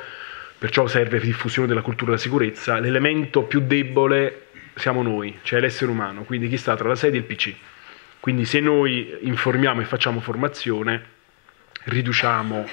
perciò serve diffusione della cultura della sicurezza, l'elemento più debole siamo noi, cioè l'essere umano, quindi chi sta tra la sedia e il PC. Quindi se noi informiamo e facciamo formazione, riduciamo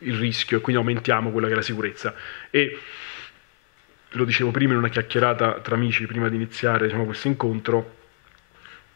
il rischio e quindi aumentiamo quella che è la sicurezza. E lo dicevo prima in una chiacchierata tra amici prima di iniziare diciamo, questo incontro,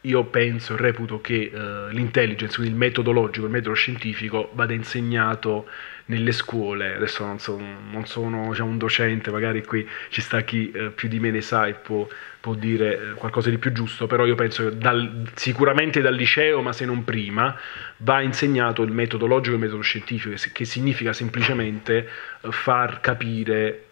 io penso e reputo che uh, l'intelligence, quindi il metodologico, il metodo scientifico vada insegnato nelle scuole, adesso non, so, non sono diciamo, un docente, magari qui ci sta chi uh, più di me ne sa e può, può, dire eh, qualcosa di più giusto, però io penso che dal, sicuramente dal liceo, ma se non prima, va insegnato il metodo logico e il metodo scientifico, che significa semplicemente far capire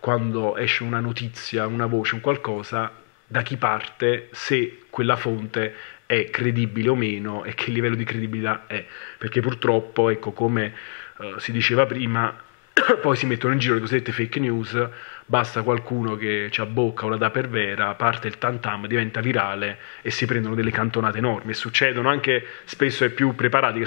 quando esce una notizia, una voce, un qualcosa, da chi parte, se quella fonte è credibile o meno e che livello di credibilità è. Perché purtroppo, ecco, come eh, si diceva prima, poi si mettono in giro le cosiddette fake news basta qualcuno che ci abbocca la dà per vera, parte il tantam, diventa virale e si prendono delle cantonate enormi e succedono anche spesso ai più preparati che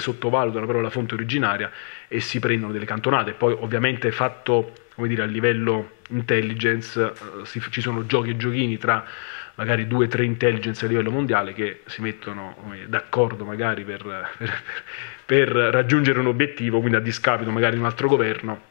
sottovalutano però la fonte originaria e si prendono delle cantonate. Poi ovviamente fatto come dire, a livello intelligence eh, si, ci sono giochi e giochini tra magari due o tre intelligence a livello mondiale che si mettono d'accordo magari per, per, per raggiungere un obiettivo, quindi a discapito magari di un altro governo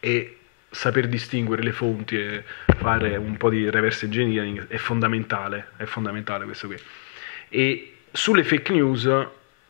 e saper distinguere le fonti e fare un po' di reverse engineering è fondamentale, è fondamentale questo qui. E sulle fake news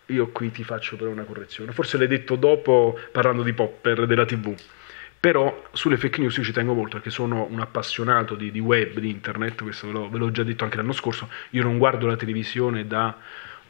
io qui ti faccio però una correzione, forse l'hai detto dopo parlando di Popper della TV, però sulle fake news io ci tengo molto perché sono un appassionato di, di web, di internet, questo ve l'ho, ve l'ho già detto anche l'anno scorso, io non guardo la televisione da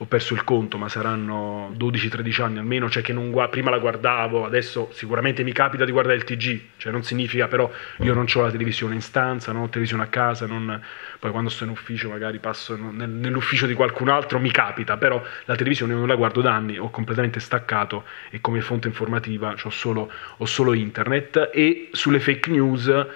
ho perso il conto, ma saranno 12-13 anni almeno, cioè che non, prima la guardavo, adesso sicuramente mi capita di guardare il TG, cioè non significa però io non ho la televisione in stanza, non ho televisione a casa, non, poi quando sto in ufficio magari passo nell'ufficio di qualcun altro, mi capita, però la televisione non la guardo da anni, ho completamente staccato e come fonte informativa ho solo, ho solo internet e sulle fake news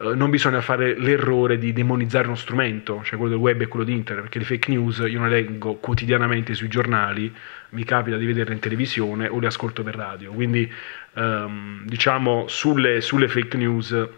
eh, non bisogna fare l'errore di demonizzare uno strumento, cioè quello del web e quello di internet, perché le fake news io le leggo quotidianamente sui giornali, mi capita di vederle in televisione o le ascolto per radio. Quindi ehm, diciamo sulle, sulle, fake news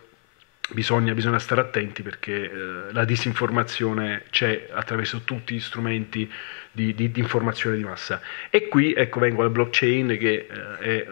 bisogna, bisogna stare attenti perché eh, la disinformazione c'è attraverso tutti gli strumenti di, di, di, informazione di massa. E qui ecco, vengo al blockchain che eh, è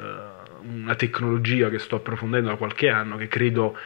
una tecnologia che sto approfondendo da qualche anno che credo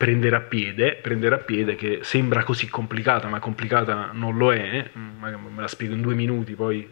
prenderà piede, prenderà piede che sembra così complicata, ma complicata non lo è, me la spiego in due minuti, poi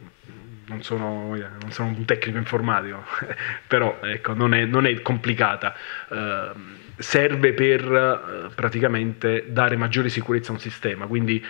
non sono, non sono un tecnico informatico, però ecco, non, è, non è complicata. Uh, serve per uh, praticamente dare maggiore sicurezza a un sistema, quindi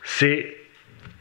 se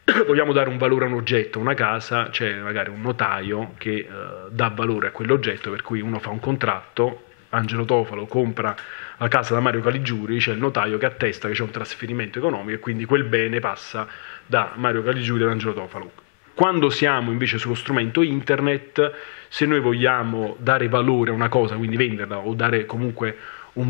vogliamo dare un valore a un oggetto, una casa, c'è magari un notaio che uh, dà valore a quell'oggetto, per cui uno fa un contratto, Angelo Tofalo compra la casa da Mario Caligiuri, c'è il notaio che attesta che c'è un trasferimento economico e quindi quel bene passa da Mario Caligiuri ad Angelo Tofalo. Quando siamo invece sullo strumento internet, se noi vogliamo dare valore a una cosa, quindi venderla o dare comunque un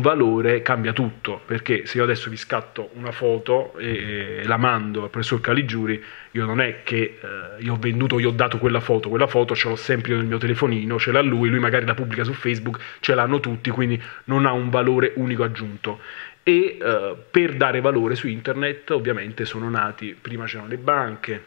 valore cambia tutto, perché se io adesso vi scatto una foto e, la mando al professor Caligiuri, io non è che eh, io ho venduto, io ho dato quella foto, quella foto ce l'ho sempre nel mio telefonino, ce l'ha lui, lui magari la pubblica su Facebook, ce l'hanno tutti, quindi non ha un valore unico aggiunto. E eh, per dare valore su internet ovviamente sono nati, prima c'erano le banche,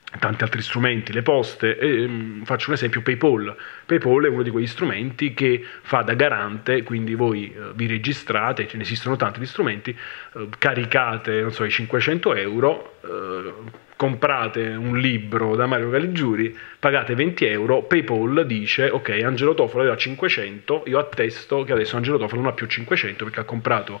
tanti altri strumenti, le poste, e, um, faccio un esempio PayPal. PayPal è uno di quegli strumenti che fa da garante, quindi voi uh, vi registrate, ce ne esistono tanti di strumenti, uh, caricate, non so, i 500 euro, uh, comprate un libro da Mario Caligiuri, pagate 20 euro, PayPal dice ok, Angelo Tofolo aveva 500, io attesto che adesso Angelo Tofolo non ha più 500 perché ha comprato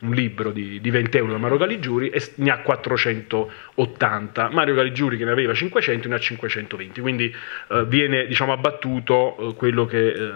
un libro di, di 20 euro da Mario Caligiuri e ne ha 480. Mario Caligiuri che ne aveva 500 ne ha 520, quindi eh, viene diciamo, abbattuto eh, quello che eh,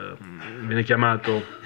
viene chiamato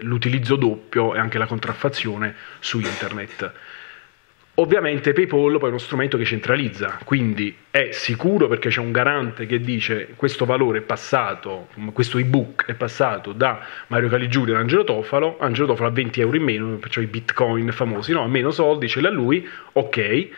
l'utilizzo doppio e anche la contraffazione su internet. Ovviamente PayPal poi è uno strumento che centralizza, quindi è sicuro perché c'è un garante che dice questo valore è passato, questo ebook è passato da Mario Caligiuri ad Angelo Tofalo, Angelo Tofalo ha 20 euro in meno, perciò i bitcoin famosi, no, ha meno soldi, ce l'ha lui, ok,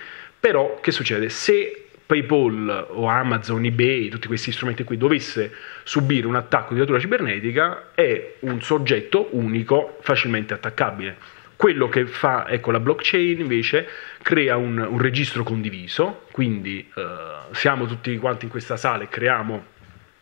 però che succede? Se PayPal o Amazon, eBay, tutti questi strumenti qui dovesse subire un attacco di natura cibernetica, è un soggetto unico facilmente attaccabile. Quello che fa ecco, la blockchain invece crea un, un registro condiviso, quindi eh, siamo tutti quanti in questa sala e creiamo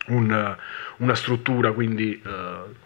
un, una struttura, quindi eh,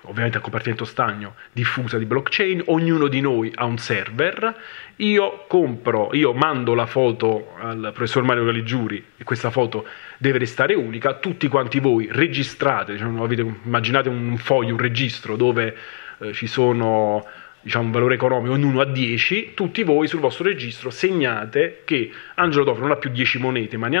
ovviamente a compartimento stagno, diffusa di blockchain, ognuno di noi ha un server, io compro, io mando la foto al professor Mario Caligiuri e questa foto deve restare unica, tutti quanti voi registrate, diciamo, avete, immaginate un foglio, un registro dove eh, ci sono diciamo, un valore economico in 1 a 10, tutti voi sul vostro registro segnate che Angelo Tofano non ha più 10 monete ma ne ha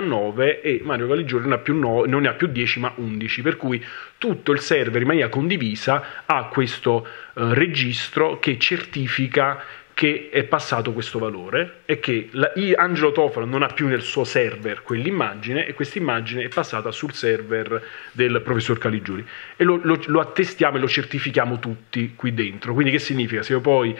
9 e Mario Caligiuri non, no, non ne ha più 10 ma 11, per cui tutto il server in maniera condivisa ha questo eh, registro che certifica che è passato questo valore e che la, Angelo Tofano non ha più nel suo server quell'immagine e questa immagine è passata sul server del professor Caligiuri e lo, lo, lo, attestiamo e lo certifichiamo tutti qui dentro. Quindi che significa? Se io poi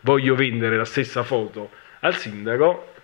voglio vendere la stessa foto al sindaco,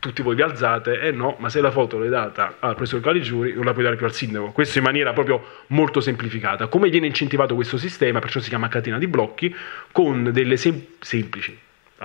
tutti voi vi alzate eh no, ma se la foto l'hai data al professor Caligiuri non la puoi dare più al sindaco. Questo in maniera proprio molto semplificata. Come viene incentivato questo sistema, perciò si chiama catena di blocchi, con delle sem- semplici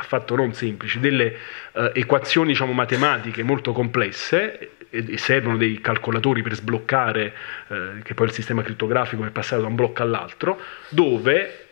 affatto non semplici, delle uh, equazioni diciamo, matematiche molto complesse e, e, servono dei calcolatori per sbloccare, uh, che poi il sistema crittografico è passato da un blocco all'altro, dove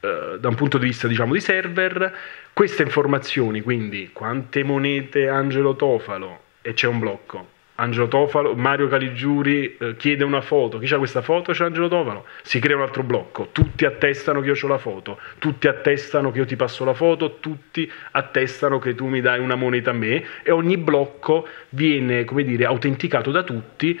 uh, da un punto di vista diciamo, di server queste informazioni, quindi quante monete Angelo Tofalo e c'è un blocco, Angelo Tofalo, Mario Caligiuri eh, chiede una foto, chi c'ha questa foto? C'è Angelo Tofalo, si crea un altro blocco, tutti attestano che io ho la foto, tutti attestano che io ti passo la foto, tutti attestano che tu mi dai una moneta a me. E ogni blocco viene, come dire, autenticato da tutti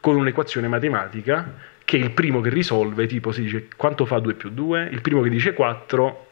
con un'equazione matematica che il primo che risolve, tipo si dice quanto fa 2 più 2, il primo che dice 4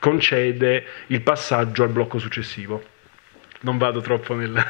concede il passaggio al blocco successivo non vado troppo nel,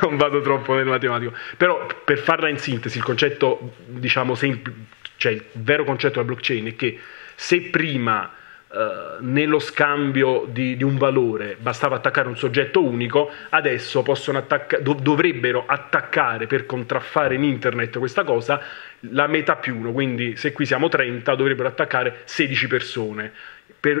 non vado troppo nel matematico, però per farla in sintesi il concetto, diciamo, sempl- cioè il vero concetto della blockchain è che se prima Uh, nello scambio di, di, un valore bastava attaccare un soggetto unico, adesso attacca- dov- dovrebbero attaccare per contraffare in internet questa cosa la metà più uno, quindi se qui siamo 30 dovrebbero attaccare 16 persone per,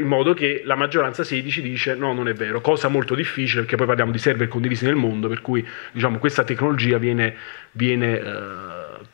in modo che la maggioranza 16 dice no, non è vero, cosa molto difficile perché poi parliamo di server condivisi nel mondo, per cui diciamo, questa tecnologia viene, viene eh,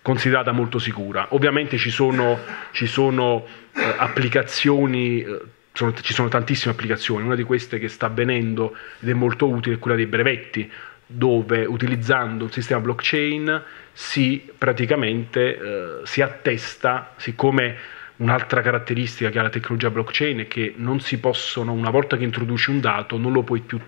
considerata molto sicura. Ovviamente ci sono, ci sono eh, applicazioni, eh, sono, ci sono tantissime applicazioni, una di queste che sta avvenendo ed è molto utile è quella dei brevetti, dove utilizzando un sistema blockchain si praticamente eh, si attesta, siccome Un'altra caratteristica che ha la tecnologia blockchain è che non si possono, una volta che introduci un dato, non lo puoi più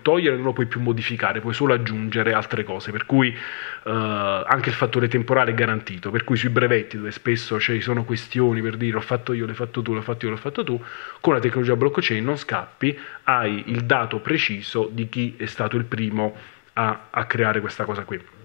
togliere, non lo puoi più modificare, puoi solo aggiungere altre cose, per cui eh, anche il fattore temporale è garantito, per cui sui brevetti dove spesso ci sono questioni per dire l'ho fatto io, l'hai fatto tu, l'ho fatto io, l'ho fatto tu, con la tecnologia blockchain non scappi, hai il dato preciso di chi è stato il primo a, a creare questa cosa qui.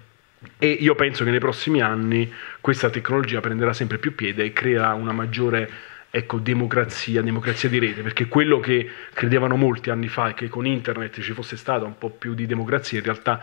E io penso che nei prossimi anni questa tecnologia prenderà sempre più piede e creerà una maggiore ecco, democrazia, democrazia di rete, perché quello che credevano molti anni fa è che con internet ci fosse stata un po' più di democrazia, in realtà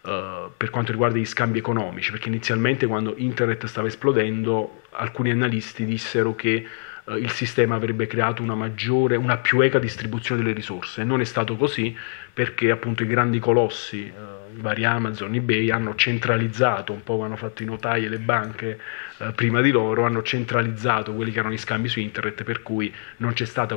Uh, per quanto riguarda gli scambi economici, perché inizialmente quando internet stava esplodendo alcuni analisti dissero che uh, il sistema avrebbe creato una maggiore, una più eca distribuzione delle risorse. Non è stato così perché appunto i grandi colossi, eh, i vari Amazon, eBay, hanno centralizzato, un po' come hanno fatto i notai e le banche eh, prima di loro, hanno centralizzato quelli che erano gli scambi su internet, per cui non c'è stata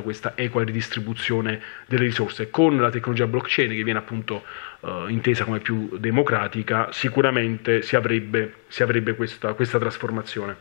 questa equa ridistribuzione delle risorse. Con la tecnologia blockchain, che viene appunto eh, intesa come più democratica, sicuramente si avrebbe, si avrebbe questa, questa trasformazione.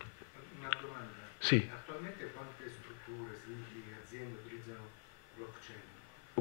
Una domanda. Sì.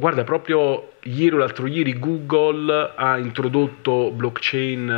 Guarda, proprio ieri o l'altro ieri Google ha introdotto blockchain,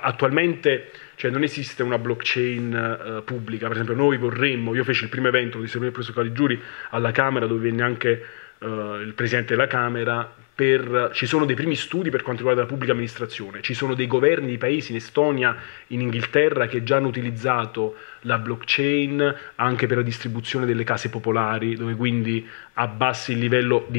attualmente cioè non esiste una blockchain uh, pubblica, per esempio noi vorremmo, io feci il primo evento di Servizio Presso Caligiuri alla Camera dove venne anche uh, il Presidente della Camera per, ci sono dei primi studi per quanto riguarda la pubblica amministrazione, ci sono dei governi di paesi in Estonia, in Inghilterra che già hanno utilizzato la blockchain anche per la distribuzione delle case popolari, dove quindi abbassi il livello di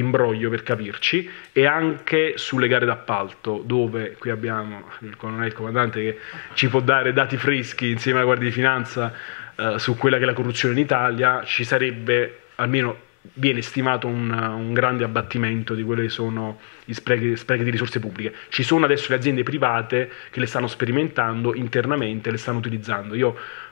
imbroglio per capirci, e anche sulle gare d'appalto, dove qui abbiamo il colonnello, il comandante che ci può dare dati freschi insieme alla Guardia di Finanza eh, su quella che è la corruzione in Italia, ci sarebbe almeno viene stimato un, un, grande abbattimento di quelli che sono gli sprechi, sprechi, di risorse pubbliche. Ci sono adesso le aziende private che le stanno sperimentando internamente, le stanno utilizzando. Io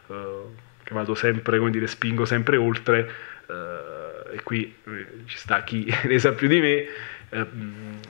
che vado sempre, come dire, spingo sempre oltre, eh, e qui eh, ci sta chi ne sa più di me, eh,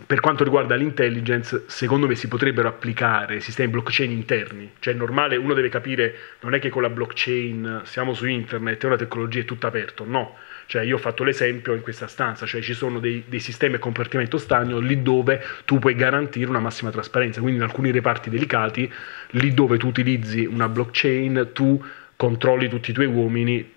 per quanto riguarda l'intelligence, secondo me si potrebbero applicare sistemi blockchain interni, cioè è normale, uno deve capire, non è che con la blockchain siamo su internet, è una tecnologia, è tutto aperto, no, cioè io ho fatto l'esempio in questa stanza, cioè ci sono dei, dei sistemi a compartimento stagno lì dove tu puoi garantire una massima trasparenza, quindi in alcuni reparti delicati, lì dove tu utilizzi una blockchain, tu controlli tutti i tuoi uomini,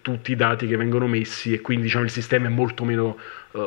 tutti i dati che vengono messi e quindi diciamo, il sistema è molto meno uh,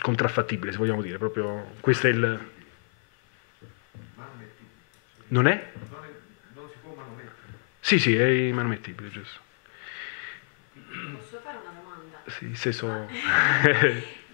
contraffattibile, se vogliamo dire, proprio questo è il... Non è? Non si può manomettere. Sì, sì, è manomettibile, giusto. Sì, senso...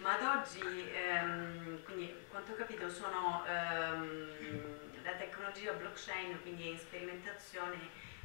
Ma, ad oggi, ehm, quindi quanto ho capito, sono ehm, la tecnologia blockchain, quindi in sperimentazione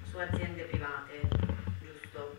su aziende private, giusto?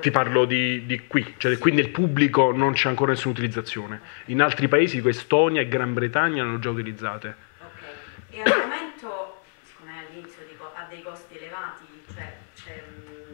Ti parlo di, di qui, cioè sì. qui nel pubblico non c'è ancora nessuna utilizzazione. In altri paesi, come Estonia e Gran Bretagna, hanno già utilizzate. Ok, e al momento, siccome all'inizio dico, ha dei costi elevati,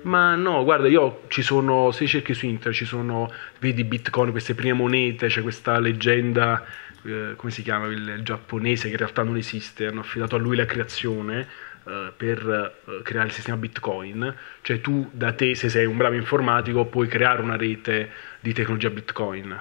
ma no, guarda, io ci sono, se cerchi su internet, ci sono, vedi Bitcoin, queste prime monete, c'è questa leggenda, eh, come si chiama, il, il, giapponese che in realtà non esiste, hanno affidato a lui la creazione eh, per eh, creare il sistema Bitcoin, cioè tu da te, se sei un bravo informatico, puoi creare una rete di tecnologia Bitcoin.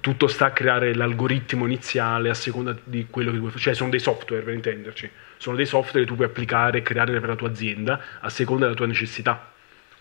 Tutto sta a creare l'algoritmo iniziale a seconda di quello che vuoi fare, cioè sono dei software per intenderci, sono dei software che tu puoi applicare e creare per la tua azienda a seconda della tua necessità.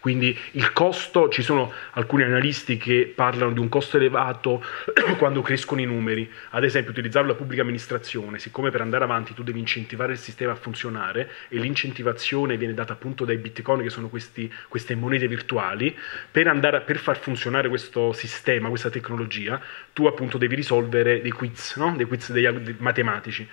Quindi il costo, ci sono alcuni analisti che parlano di un costo elevato quando crescono i numeri, ad esempio utilizzare la pubblica amministrazione, siccome per andare avanti tu devi incentivare il sistema a funzionare e l'incentivazione viene data appunto dai bitcoin che sono questi, queste monete virtuali, per, andare, per, far funzionare questo sistema, questa tecnologia, tu appunto devi risolvere dei quiz, no? dei quiz dei, dei matematici.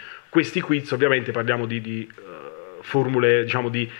Questi quiz ovviamente parliamo di, di uh, formule, diciamo di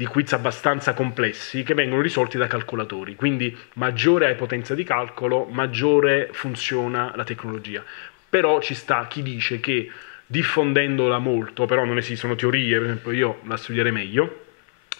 di quiz abbastanza complessi che vengono risolti da calcolatori. Quindi maggiore hai potenza di calcolo, maggiore funziona la tecnologia. Però ci sta chi dice che diffondendola molto, però non esistono teorie, per esempio io la studierei meglio,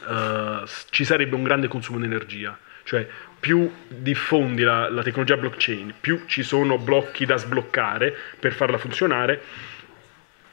uh, ci sarebbe un grande consumo di energia. Cioè più diffondi la, la tecnologia blockchain, più ci sono blocchi da sbloccare per farla funzionare,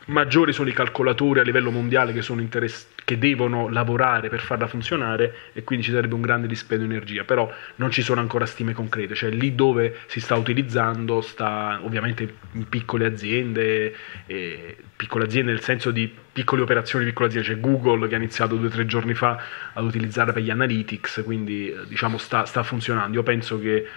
maggiori sono i calcolatori a livello mondiale che, interess- che, devono lavorare per farla funzionare e quindi ci sarebbe un grande dispendio di energia, però non ci sono ancora stime concrete, cioè lì dove si sta utilizzando sta ovviamente in piccole aziende, eh, piccole aziende nel senso di piccole operazioni, piccole aziende, c'è Google che ha iniziato due o tre giorni fa ad utilizzare per gli analytics, quindi eh, diciamo sta, sta funzionando, io penso che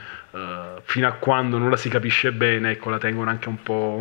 Uh, fino a quando non la si capisce bene, ecco, la tengono anche un po'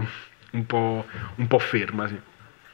un po', un po ferma, sì.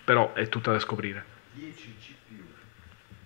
però è tutta da scoprire. 10 CPU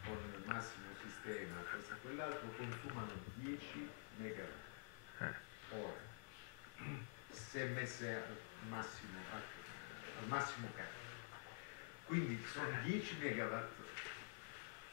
con il massimo sistema, questo e quell'altro, consumano 10 megawatt eh. ora, se messe al massimo, al massimo carico. Quindi sono 10 megawatt,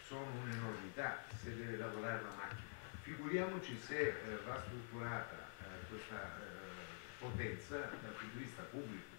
sono un'enormità se deve lavorare la macchina. Figuriamoci se eh, va strutturata eh, questa eh, potenza dal punto di vista pubblico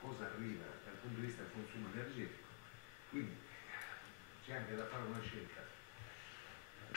cosa arriva dal punto di vista del consumo energetico. Quindi c'è anche da fare una scelta.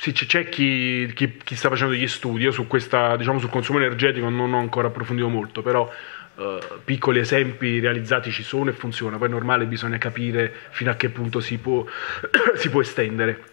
Sì, c'è chi, chi, chi, sta facendo degli studi su questa, diciamo, sul consumo energetico, non ho ancora approfondito molto, però uh, piccoli esempi realizzati ci sono e funziona, poi è normale, bisogna capire fino a che punto si può, si può estendere.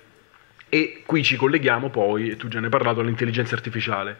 E qui ci colleghiamo poi, e tu già ne hai parlato, all'intelligenza artificiale.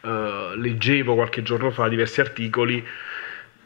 Uh, leggevo qualche giorno fa diversi articoli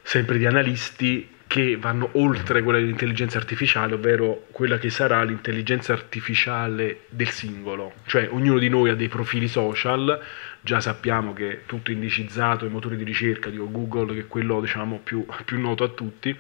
sempre di analisti che vanno oltre quella dell'intelligenza artificiale, ovvero quella che sarà l'intelligenza artificiale del singolo. Cioè ognuno di noi ha dei profili social, già sappiamo che è tutto indicizzato, i motori di ricerca, dico Google, che è quello diciamo, più, più noto a tutti,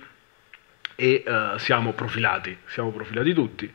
e uh, siamo profilati, siamo profilati tutti.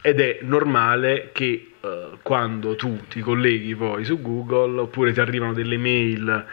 Ed è normale che uh, quando tu ti colleghi poi su Google, oppure ti arrivano delle mail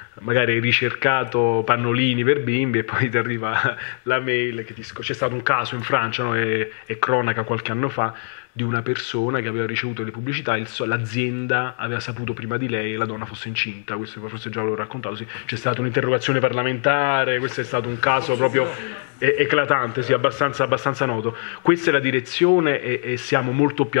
magari hai ricercato pannolini per bimbi e poi ti arriva la mail che ti. C'è stato un caso in Francia, no? è, è, cronaca qualche anno fa, di una persona che aveva ricevuto le pubblicità, il, l'azienda aveva saputo prima di lei che la donna fosse incinta, questo forse già l'ho raccontato, sì. c'è stata un'interrogazione parlamentare, questo è stato un caso proprio eclatante, sì, abbastanza, abbastanza, noto. Questa è la direzione e, e siamo molto più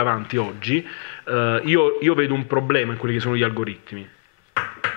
avanti oggi. Uh, io, io vedo un problema in quelli che sono gli algoritmi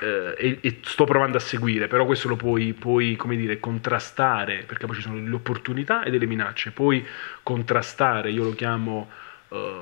eh, e, e, sto provando a seguire, però questo lo puoi, puoi come dire, contrastare, perché poi ci sono delle opportunità e delle minacce, puoi contrastare, io lo chiamo eh,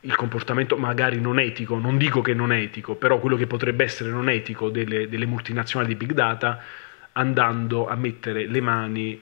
il comportamento magari non etico, non dico che non etico, però quello che potrebbe essere non etico delle, delle multinazionali di big data, andando a mettere le mani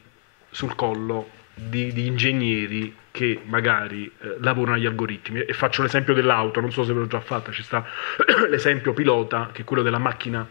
sul collo di, di ingegneri che magari eh, lavorano agli algoritmi. E faccio l'esempio dell'auto, non so se ve l'ho già fatta, ci sta l'esempio pilota, che è quello della macchina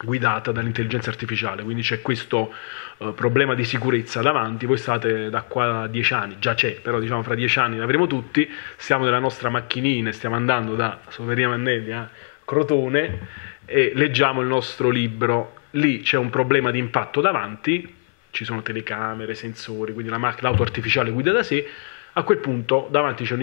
guidata dall'intelligenza artificiale, quindi c'è questo uh, problema di sicurezza davanti, voi state da qua a dieci anni, già c'è, però diciamo fra dieci anni l'avremo tutti, stiamo nella nostra macchinina, stiamo andando da Soveria Mannelli a Crotone e leggiamo il nostro libro, lì c'è un problema di impatto davanti, ci sono telecamere, sensori, quindi la macchina, l'auto artificiale guida da sé, a quel punto davanti c'è un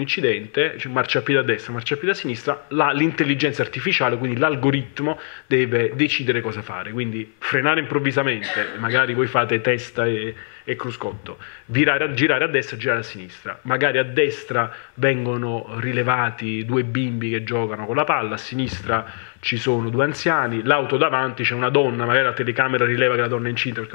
incidente, c'è marciapiede a destra, marciapiede a sinistra, la, l'intelligenza artificiale, quindi l'algoritmo deve decidere cosa fare, quindi frenare improvvisamente, magari voi fate testa e, e cruscotto, virare, girare a destra, girare a sinistra, magari a destra vengono rilevati due bimbi che giocano con la palla, a sinistra ci sono due anziani, l'auto davanti c'è una donna, magari la telecamera rileva che la donna è incinta perché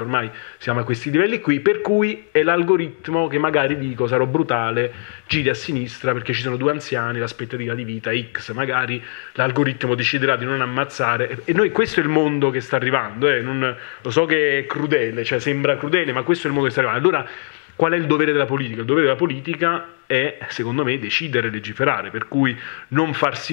ormai siamo a questi livelli qui, per cui è l'algoritmo che magari dico sarò brutale, giri a sinistra perché ci sono due anziani, l'aspettativa di vita X, magari l'algoritmo deciderà di non ammazzare e noi questo è il mondo che sta arrivando, eh? non, lo so che è crudele, cioè sembra crudele, ma questo è il mondo che sta arrivando. Allora qual è il dovere della politica? Il dovere della politica è, secondo me, decidere e legiferare, per cui non farsi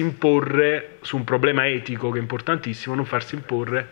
imporre su un problema etico che è importantissimo, non farsi imporre.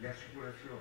Le assicurazioni.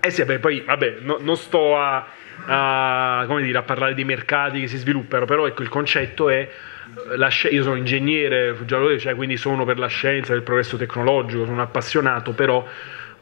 Eh sì, beh, poi, vabbè, no, non sto a, a, dire, a, parlare dei mercati che si sviluppano, però ecco, il concetto è, sci- io sono ingegnere, già lo detto, cioè, quindi sono per la scienza, per il progresso tecnologico, sono appassionato, però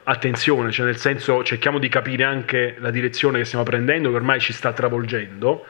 attenzione, cioè nel senso cerchiamo di capire anche la direzione che stiamo prendendo, che ormai ci sta travolgendo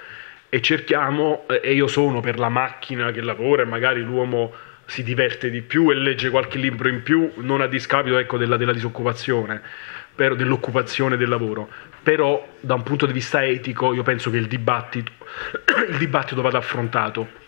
e cerchiamo, e io sono per la macchina che lavora e magari l'uomo si diverte di più e legge qualche libro in più, non a discapito ecco, della, della disoccupazione, però, dell'occupazione del lavoro. Però da un punto di vista etico io penso che il dibattito, il dibattito vada affrontato.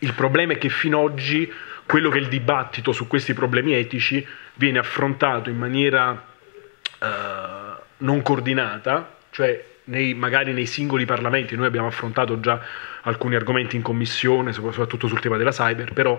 Il problema è che fino ad oggi quello che è il dibattito su questi problemi etici viene affrontato in maniera eh, non coordinata, cioè nei, magari nei singoli parlamenti, noi abbiamo affrontato già alcuni argomenti in commissione, soprattutto sul tema della cyber, però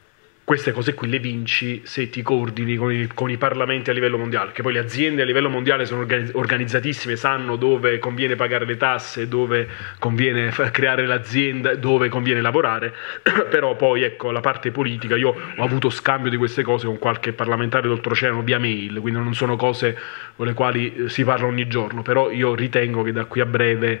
queste cose qui le vinci se ti coordini con i, con i, parlamenti a livello mondiale, che poi le aziende a livello mondiale sono organizzatissime, sanno dove conviene pagare le tasse, dove conviene creare l'azienda, dove conviene lavorare, però poi ecco la parte politica, io ho avuto scambio di queste cose con qualche parlamentare d'oltreoceano via mail, quindi non sono cose con le quali eh, si parla ogni giorno, però io ritengo che da qui a breve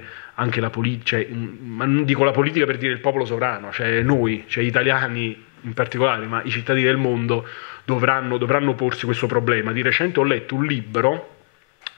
anche la politica, cioè, ma non dico la politica per dire il popolo sovrano, cioè noi, cioè gli italiani in particolare, ma i cittadini del mondo dovranno, dovranno porsi questo problema. Di recente ho letto un libro,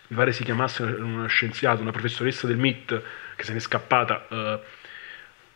mi pare si chiamasse una scienziata, una professoressa del MIT che se n'è scappata, uh,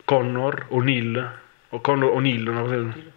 Connor O'Neill, o Connor O'Neill, una cosa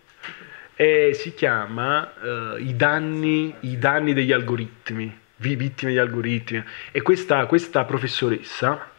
e si chiama uh, I, danni, I, danni, degli algoritmi, vittime degli algoritmi. E questa, questa professoressa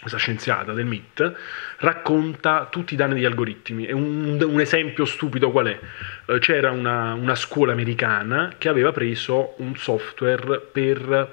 questa scienziata del MIT, racconta tutti i danni degli algoritmi. E un, un esempio stupido qual è? Eh, c'era una, una, scuola americana che aveva preso un software per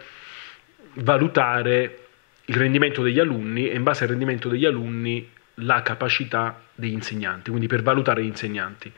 valutare il rendimento degli alunni e in base al rendimento degli alunni la capacità degli insegnanti, quindi per valutare gli insegnanti.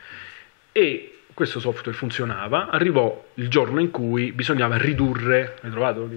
E questo software funzionava, arrivò il giorno in cui bisognava ridurre... Hai trovato?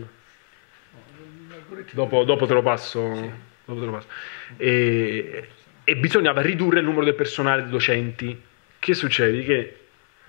Dopo, dopo, te lo passo. Sì. Dopo te lo passo. E, e, bisognava ridurre il numero del personale di docenti. Che succede? Che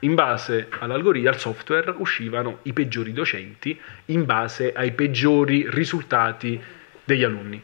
in base all'algoritmo, al software, uscivano i peggiori docenti in base ai peggiori risultati degli alunni.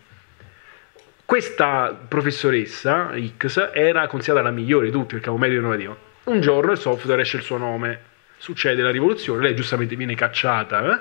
Questa professoressa X era considerata la migliore di tutti perché aveva un metodo innovativo. Un giorno il software esce il suo nome, succede la rivoluzione, lei giustamente viene cacciata.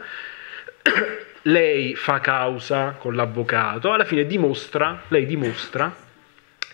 Eh? Lei fa causa con l'avvocato, alla fine dimostra, lei dimostra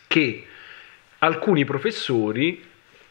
che alcuni professori,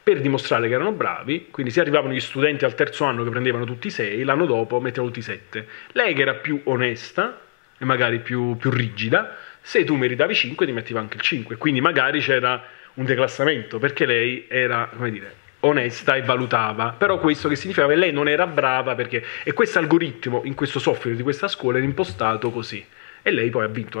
per dimostrare che erano bravi, quindi se arrivavano gli studenti al terzo anno che prendevano tutti i sei, l'anno dopo mettevano tutti i sette. Lei che era più onesta e magari più, più rigida, se tu meritavi 5 ti metteva anche il 5, quindi magari c'era un declassamento, perché lei era, come dire, onesta e valutava, però questo che significava? Che lei non era brava perché e questo algoritmo in questo software di questa scuola era impostato così. E lei poi ha vinto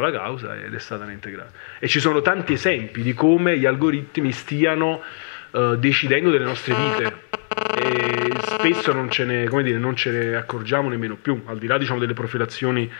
la causa ed è stata reintegrata. E ci sono tanti esempi di come gli algoritmi stiano uh, decidendo delle nostre vite. E spesso non ce, ne, dire, non ce ne accorgiamo nemmeno più, al di là diciamo, delle profilazioni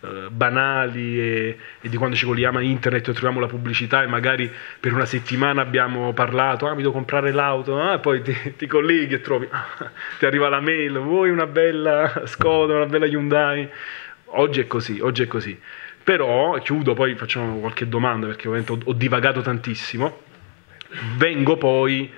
eh, banali e, e, di quando ci colleghiamo a internet e troviamo la pubblicità e magari per una settimana abbiamo parlato, ah mi devo comprare l'auto, ah, poi ti, ti colleghi e trovi, ti arriva la mail, vuoi una bella Skoda, una bella Hyundai? Oggi è così, oggi è così. Però, chiudo, poi facciamo qualche domanda perché ovviamente ho, ho divagato tantissimo, vengo poi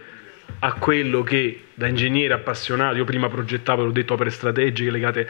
a quello che da ingegnere appassionato, io prima progettavo, l'ho detto, opere strategiche legate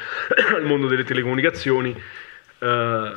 al mondo delle telecomunicazioni, eh,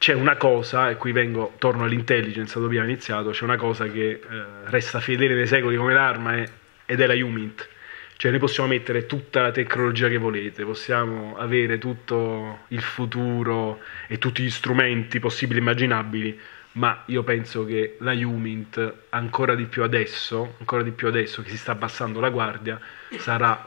c'è una cosa, e qui vengo, torno all'intelligence dove abbiamo iniziato, c'è una cosa che uh, resta fedele nei secoli come l'arma è, ed è la UMINT. Cioè noi possiamo mettere tutta la tecnologia che volete, possiamo avere tutto il futuro e tutti gli strumenti possibili e immaginabili, ma io penso che la UMINT ancora di più adesso, ancora di più adesso che si sta abbassando la guardia, sarà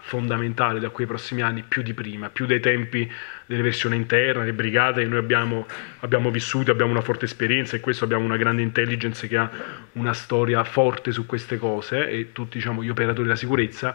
fondamentale da quei prossimi anni più di prima, più dei tempi delle versioni interne, le brigate che noi abbiamo, abbiamo vissuto, abbiamo una forte esperienza e questo abbiamo una grande intelligence che ha una storia forte su queste cose e tutti diciamo, gli operatori della sicurezza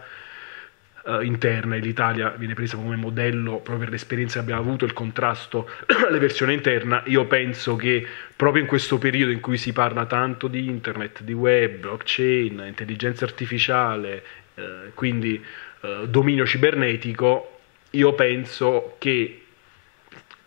uh, interna e l'Italia viene presa come modello proprio per l'esperienza che abbiamo avuto, il contrasto alle versioni interne, io penso che proprio in questo periodo in cui si parla tanto di internet, di web, blockchain, intelligenza artificiale, uh, quindi uh, dominio cibernetico, io penso che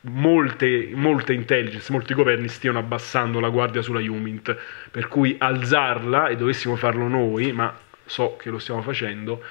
molte, molte intelligence, molti governi stiano abbassando la guardia sulla Humint, per cui alzarla, e dovessimo farlo noi, ma so che lo stiamo facendo,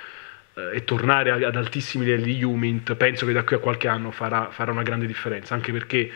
eh, e tornare ad altissimi livelli di Humint, penso che da qui a qualche anno farà, farà una grande differenza, anche perché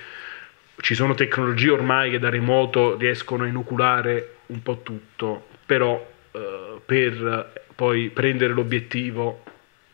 ci sono tecnologie ormai che da remoto riescono a inoculare un po' tutto, però eh, per poi prendere l'obiettivo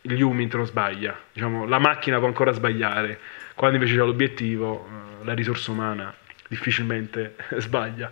il Humint sbaglia, diciamo, la macchina può ancora sbagliare, quando invece c'è l'obiettivo eh, la risorsa umana difficilmente sbaglia.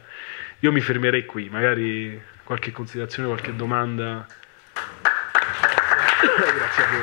Io mi fermerei qui, magari qualche considerazione, qualche domanda. Grazie a voi.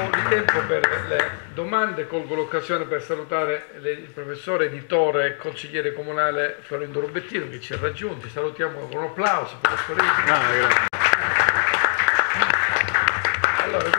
un po' di tempo per le domande, colgo l'occasione per salutare il professore editore e consigliere comunale Florindo Rubettino che ci ha raggiunti, salutiamo con un applauso professore. Ah, grazie. Allora,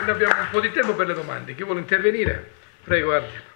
quindi abbiamo un po' di tempo per le domande, chi vuole intervenire? Prego, guardi.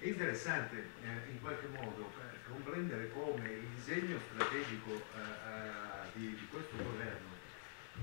È interessante eh, in qualche modo eh, comprendere come il disegno strategico eh, eh, di, di, questo governo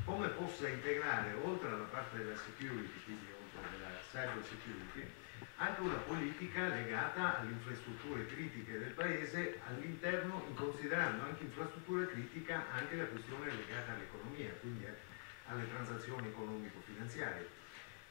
come possa integrare oltre alla parte della security, quindi oltre alla cyber security, anche una politica legata alle infrastrutture critiche del paese all'interno, considerando anche infrastruttura critica anche la questione legata all'economia, quindi alle transazioni economico-finanziarie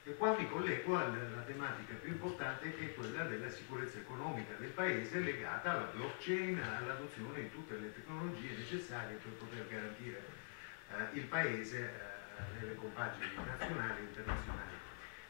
e qua mi collego alla tematica più importante che è quella della sicurezza economica del paese legata alla blockchain, all'adozione di tutte le tecnologie necessarie per poter garantire eh, il paese eh, nelle compagini nazionali e internazionali.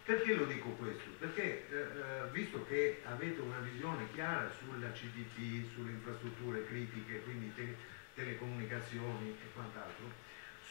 Perché lo dico questo? Perché eh, eh visto che avete una visione chiara sulla CDP, sulle infrastrutture critiche, quindi te telecomunicazioni e quant'altro,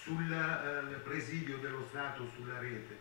sul eh, presidio dello Stato sulla rete,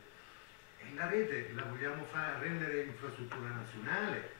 la rete la vogliamo rendere infrastruttura nazionale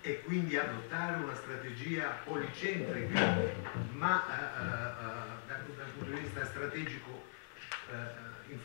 e quindi adottare una strategia policentrica, ma uh, uh, dal, dal, punto di vista strategico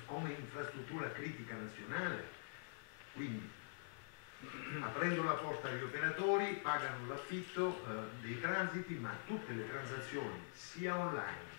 come infrastruttura critica nazionale. Quindi aprendo la porta agli operatori, pagano l'affitto dei transiti, ma tutte le transazioni, sia online,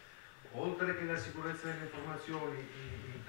oltre che la sicurezza delle informazioni in, in,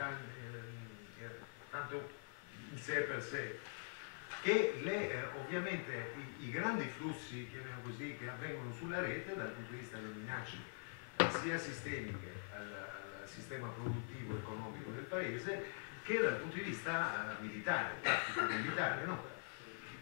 tanto in sé per sé, che le, eh, ovviamente i, i, grandi flussi, così, che avvengono sulla rete dal punto di vista delle minacce sia sistemiche al sistema produttivo economico del paese che dal punto di vista uh, militare, militare. No?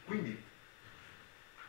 Quindi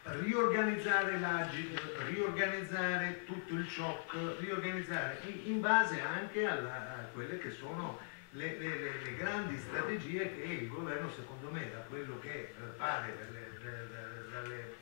riorganizzare l'agile, riorganizzare tutto il shock, riorganizzare in, base anche alla, a quelle che sono le, le, le, grandi strategie che il governo, secondo me, da quello che eh, pare dalle, dalle,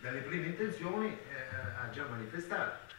dalle prime intenzioni, eh, ha già manifestato.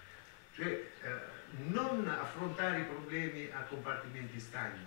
Cioè eh, non affrontare i problemi a compartimenti stagni,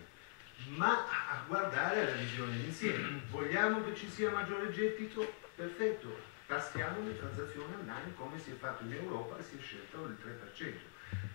ma a guardare la visione d'insieme. Vogliamo che ci sia maggiore gettito? Perfetto, tastiamo le transazioni online come si è fatto in Europa, si è scelto il 3%.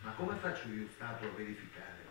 Ma come faccio io Stato a verificare?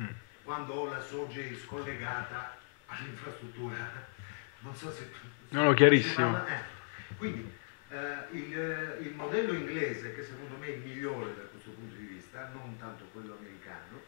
Mm quando ho la SOGE scollegata all'infrastruttura. Non so se... No, no, chiarissimo. Eh. Quindi eh, il, il, modello inglese, che secondo me è il migliore da questo punto di vista, non tanto quello americano,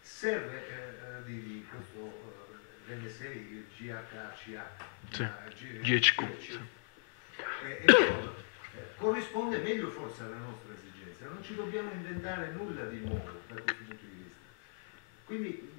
serve eh, di, di, questo eh, l'NSA, il GHCA, sì. GHQ. Sì. Eh, eh, corrisponde meglio forse alla nostra esigenza. Non ci dobbiamo inventare nulla di nuovo da questo punto di vista. Quindi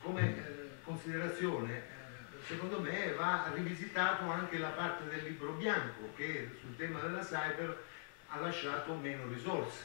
come eh, considerazione, eh, secondo me va rivisitato anche la parte del libro bianco che sul tema della cyber ha lasciato meno risorse,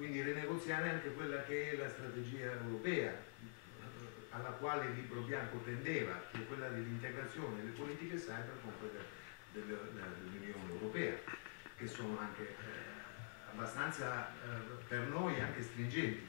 quindi rinegoziare anche quella che è la strategia europea eh, alla quale il libro bianco tendeva, che è quella dell'integrazione delle politiche cyber con quelle dell'Unione Europea, che sono anche eh, abbastanza eh, per noi anche stringenti.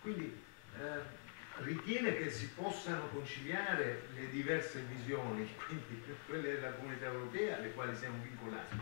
Quindi eh, ritiene che si possano conciliare le diverse visioni, quindi quelle della comunità europea alle quali siamo vincolati,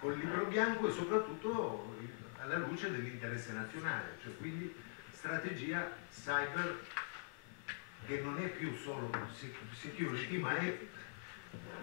con il libro bianco e soprattutto alla luce dell'interesse nazionale, cioè quindi strategia cyber che non è più solo security ma è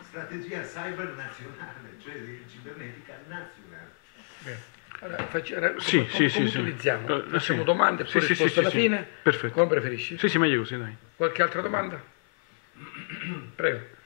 strategia cyber nazionale, cioè di cibernetica nazionale. Beh. Allora, faccio, come, sì, come, sì, come sì, utilizziamo? Sì. Facciamo sì. domande, poi sì, risposta alla fine? Perfetto. Come preferisci? Sì, sì, meglio così, dai. Qualche altra domanda? Prego.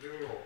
There we.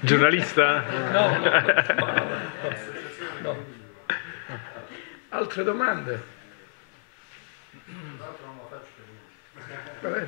Giornalista? No, no, no, no. Altre domande?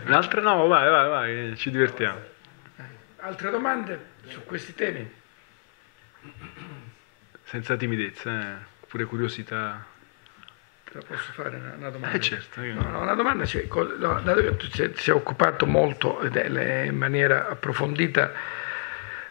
Un'altra? No, vai, vai, vai, ci divertiamo. Altre domande su questi temi? Senza timidezza, eh. pure curiosità. La posso fare una, una domanda? Eh certo. io- No, no, una domanda, cioè, no, dato che tu ti sei occupato molto ed è le- in maniera approfondita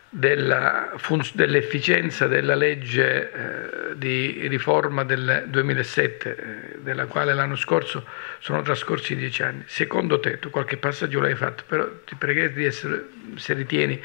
della dell'efficienza della legge eh, di riforma del 2007, eh, della quale l'anno scorso sono trascorsi dieci anni. Secondo te, tu qualche passaggio l'hai fatto, però ti pregherei di essere, se ritieni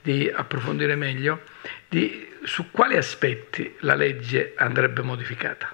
di approfondire meglio, di su quali aspetti la legge andrebbe modificata.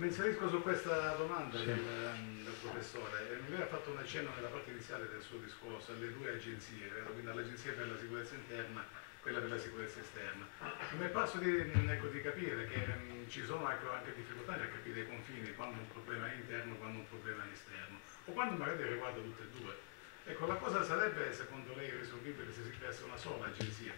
Mi inserisco su questa domanda del, ehm, del professore. Eh, Mi aveva fatto un accenno nella parte iniziale del suo discorso alle due agenzie, eh, quindi all'agenzia per la sicurezza interna e quella per la sicurezza esterna. Mi è parso di, mm, ecco, di capire che mm, ci sono anche, anche difficoltà nel capire i confini, quando un problema è interno, quando un problema è esterno, o quando magari riguarda tutte e due. Ecco, la cosa sarebbe, secondo lei, risolvibile se si creasse una sola agenzia,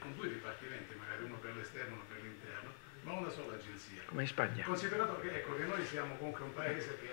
con due dipartimenti, magari uno per l'esterno e uno per l'interno, ma una sola agenzia. Come in Spagna. Considerato che, ecco, che noi siamo comunque un paese che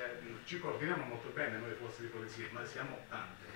ci coordiniamo molto bene noi forze di polizia, ma siamo tante.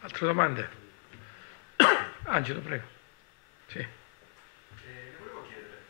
Altre domande? Angelo, prego. Sì. Eh, le volevo chiedere,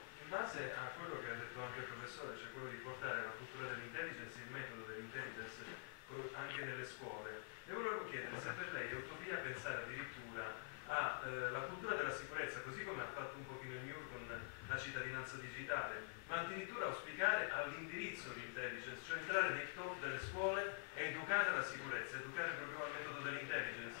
in base a quello che ha detto anche il professore, cioè quello di portare la cultura dell'intelligence, il metodo dell'intelligence pro- anche nelle scuole, le volevo chiedere se per lei è utopia pensare addirittura alla cultura della sicurezza, così come ha fatto un pochino il MIUR con la cittadinanza digitale, ma addirittura auspicare all'indirizzo di intelligence, cioè entrare nei top delle scuole e educare alla sicurezza, educare proprio al metodo dell'intelligence,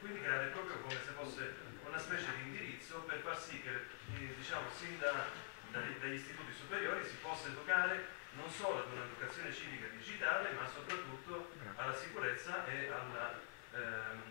quindi creare proprio come se fosse una specie di indirizzo per far sì che eh, diciamo, sin da- dagli, dagli istituti superiori si possa educare non solo ad un'educazione civica digitale, ma soprattutto alla sicurezza e alla, ehm,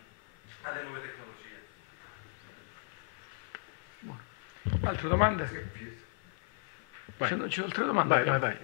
alle nuove tecnologie. Altre domande? Vai. C'è, c'è altre domande? Vai, vai, vai.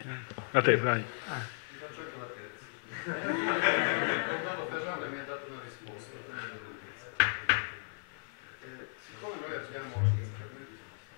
A te, vai. Vi faccio anche la terza. Comandante Ferrara mi ha dato una risposta. Eh, siccome noi abbiamo internet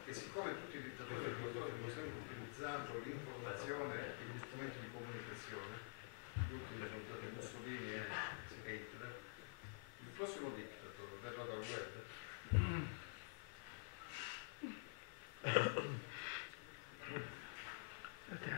e siccome tutti i dittatori del mondo hanno sempre utilizzato l'informazione e gli strumenti di comunicazione, gli ultimi sono stati Mussolini e e Hitler, il prossimo dittatore verrà dal web. La rete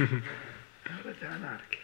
La rete anarchica.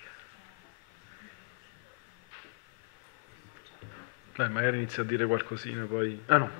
Dai, magari inizia a dire qualcosina, poi... Ah no.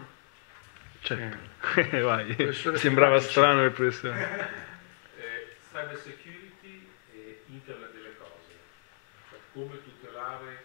Certo. vai. Professore Sembrava strano il professore. eh, cyber security e internet delle cose, cioè come tutelare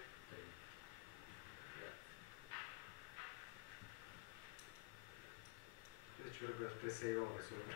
Ci vorrebbero altre sei ore solo.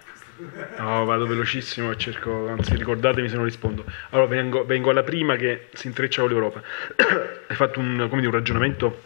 No, vado velocissimo e cerco, anzi ricordatemi se non rispondo. Allora vengo, vengo alla prima che si intreccia con l'Europa. Hai fatto un, dire, un ragionamento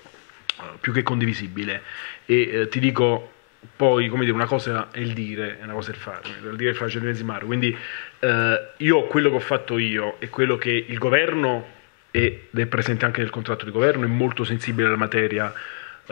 eh, più che condivisibile e eh, ti dico poi, come dire, una cosa è il dire e una cosa è il fare, il dire e il fare c'è mare. Quindi eh, io quello che ho fatto io e quello che il governo ed è presente anche nel contratto di governo è molto sensibile alla materia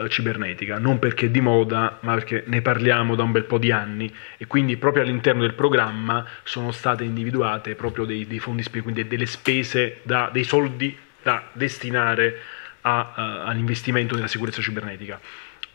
cibernetica, non perché è di moda, ma perché ne parliamo da un bel po' di anni e quindi proprio all'interno del programma sono state individuate proprio dei, dei fondi quindi delle spese, da, dei soldi da destinare a, eh, all'investimento nella sicurezza cibernetica.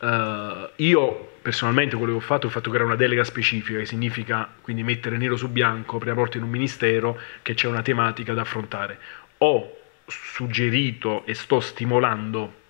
Eh, io personalmente quello che ho fatto è fatto creare una delega specifica, che significa quindi mettere nero su bianco, aprire la porta in un ministero che c'è una tematica da affrontare. Ho suggerito e sto stimolando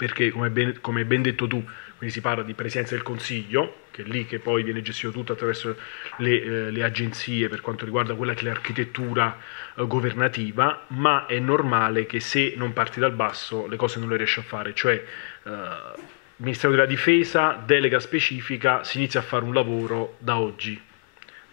perché come ben, come ben detto tu, quindi si parla di presidenza del Consiglio, che è lì che poi viene gestito tutto attraverso le, eh, le agenzie per quanto riguarda quella che è l'architettura eh, governativa, ma è normale che se non parti dal basso le cose non le riesci a fare, cioè eh, Ministero della Difesa, delega specifica, si inizia a fare un lavoro da oggi,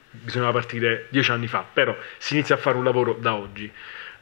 bisognava partire dieci anni fa, però si inizia a fare un lavoro da oggi.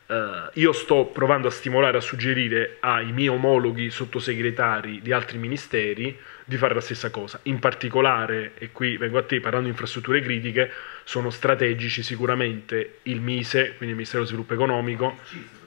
Uh, io sto provando a stimolare, a suggerire ai miei omologhi sottosegretari di altri ministeri di fare la stessa cosa. In particolare, e qui vengo a te parlando di infrastrutture critiche, sono strategici sicuramente il MISE, quindi il Ministero dello Sviluppo Economico,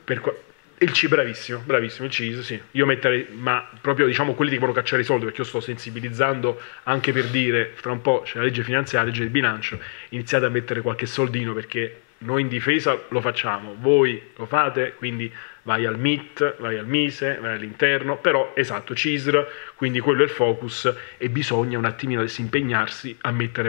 per qua- il C, bravissimo, bravissimo, il CIS, sì. Io metterei, ma proprio diciamo quelli che devono cacciare i soldi, perché io sto sensibilizzando anche per dire, fra un po' c'è la legge finanziaria, la legge del bilancio, iniziate a mettere qualche soldino perché noi in difesa lo facciamo, voi lo fate, quindi vai al MIT, vai al MISE, vai all'interno, però esatto, CISR, quindi quello è il focus e bisogna un attimino impegnarsi a mettere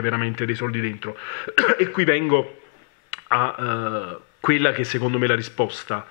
veramente dei soldi dentro. e qui vengo a uh, quella che secondo me è la risposta.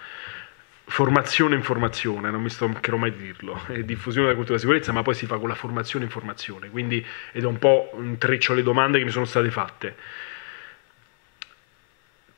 Formazione e informazione, non mi stancherò mai di dirlo, è diffusione della cultura della sicurezza, ma poi si fa con la formazione e informazione, quindi ed è un po' un treccio alle domande che mi sono state fatte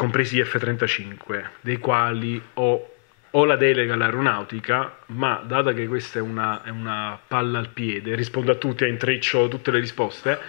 compresi gli F-35, dei quali ho, ho, la delega all'aeronautica, ma data che questa è una, è una, palla al piede, rispondo a tutti, a intreccio tutte le risposte,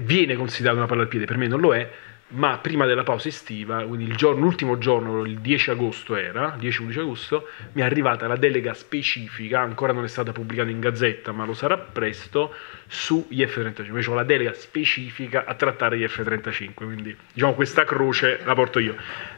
viene considerata una palla al piede, per me non lo è, ma prima della pausa estiva, quindi giorno, l'ultimo giorno, il 10 agosto era, 10-11 agosto, mi è arrivata la delega specifica, ancora non è stata pubblicata in gazzetta, ma lo sarà presto, sugli F-35, cioè ho la delega specifica a trattare gli F-35, quindi diciamo questa croce la porto io.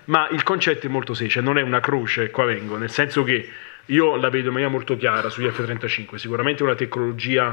Ma il concetto è molto semplice, non è una croce, qua vengo, nel senso che io la vedo in maniera molto chiara sugli F-35, sicuramente è una tecnologia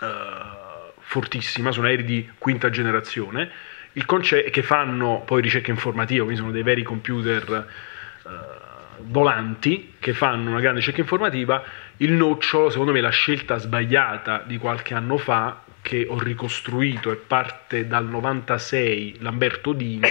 uh, fortissima, sono aerei di quinta generazione, il concetto che fanno poi ricerca informativa, quindi sono dei veri computer uh, volanti che fanno una grande ricerca informativa il nocciolo, secondo me, la scelta sbagliata di qualche anno fa, che ho ricostruito e parte dal 96 Lamberto Dini,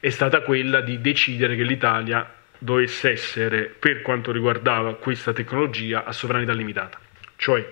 è stata quella di decidere che l'Italia dovesse essere, per quanto riguardava questa tecnologia, a sovranità limitata. Cioè,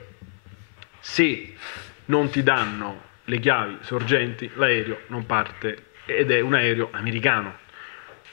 se non ti danno le chiavi sorgenti, l'aereo non parte ed è un aereo americano.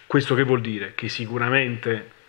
Questo che vuol dire? Che sicuramente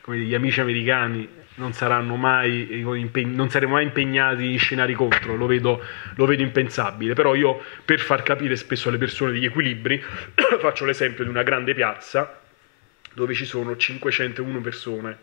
come gli amici americani non mai, non saremo mai impegnati in scenari contro, lo vedo, lo vedo impensabile, però io per far capire spesso alle persone degli equilibri faccio l'esempio di una grande piazza dove ci sono 501 persone,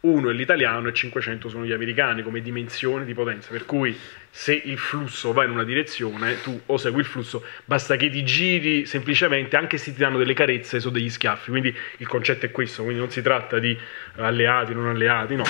uno è l'italiano e 500 sono gli americani come dimensione di potenza, per cui se il flusso va in una direzione, tu o segui il flusso, basta che ti giri semplicemente, anche se ti danno delle carezze, sono degli schiaffi. Quindi il concetto è questo, quindi non si tratta di alleati, non alleati, no.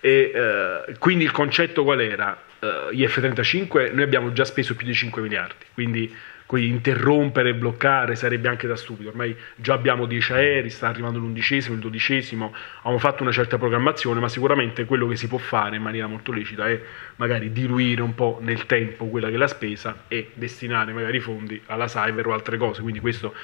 e, uh, quindi il concetto qual era? Uh, gli F-35 noi abbiamo già speso più di 5 miliardi, quindi quindi interrompere e bloccare sarebbe anche da stupido. Ormai già abbiamo 10 aerei, sta arrivando l'undicesimo, il dodicesimo, abbiamo fatto una certa programmazione, ma sicuramente quello che si può fare in maniera molto lecita è magari diluire un po' nel tempo quella che è la spesa e destinare magari i fondi alla cyber o altre cose, quindi questo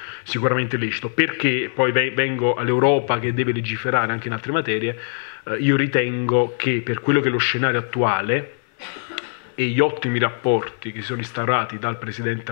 sicuramente è lecito. Perché poi vengo all'Europa che deve legiferare anche in altre materie, eh, io ritengo che per quello che è lo scenario attuale, e gli ottimi rapporti che si sono instaurati tra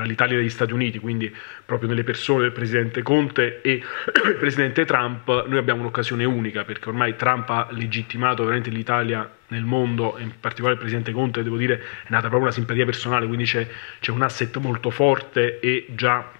l'Italia e gli Stati Uniti, quindi proprio nelle persone del presidente Conte e il presidente Trump, noi abbiamo un'occasione unica perché ormai Trump ha legittimato veramente l'Italia nel mondo, in particolare il presidente Conte, devo dire, è nata proprio una simpatia personale, quindi c'è, c'è un asset molto forte e già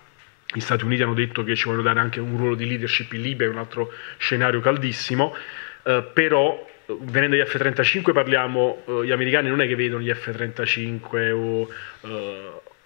gli Stati Uniti hanno detto che ci vogliono dare anche un ruolo di leadership in Libia, è un altro scenario caldissimo, eh, però venendo agli F-35 parliamo, uh, gli americani non è che vedono gli F-35 o uh,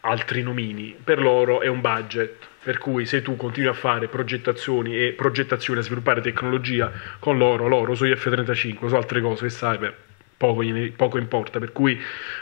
altri nomini, per loro è un budget, per cui se tu continui a fare progettazioni e progettazioni, a sviluppare tecnologia con loro, loro sugli F-35, su altre cose, cyber, poco, poco importa, per cui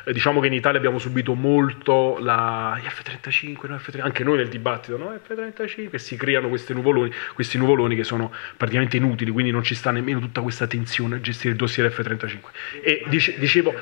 eh, diciamo che in Italia abbiamo subito molto la F-35, no, F-35, anche noi nel dibattito, no, F-35, si creano questi nuvoloni, questi nuvoloni che sono praticamente inutili, quindi non ci sta nemmeno tutta questa tensione a gestire il dossier F-35. E dice, dicevo...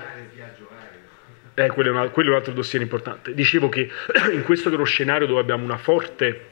Eh, quello, è una, quello è un altro dossier importante. Dicevo che in questo che è lo scenario dove abbiamo una forte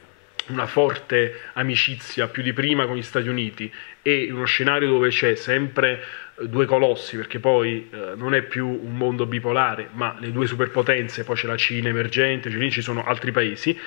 una forte amicizia più di prima con gli Stati Uniti e uno scenario dove c'è sempre due colossi, perché poi eh, non è più un mondo bipolare, ma le due superpotenze, poi c'è la Cina emergente, cioè lì ci sono altri paesi,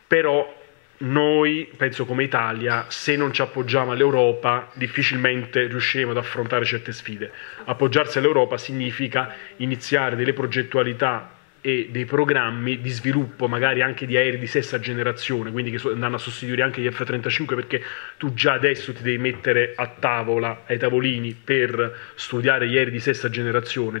però noi, penso come Italia, se non ci appoggiamo all'Europa, difficilmente riusciremo ad affrontare certe sfide. Appoggiarsi all'Europa significa iniziare delle progettualità e dei programmi di sviluppo magari anche di aerei di sesta generazione, quindi che andranno a sostituire anche gli F-35 perché tu già adesso ti devi mettere a tavola, ai tavolini per studiare gli aerei di sesta generazione,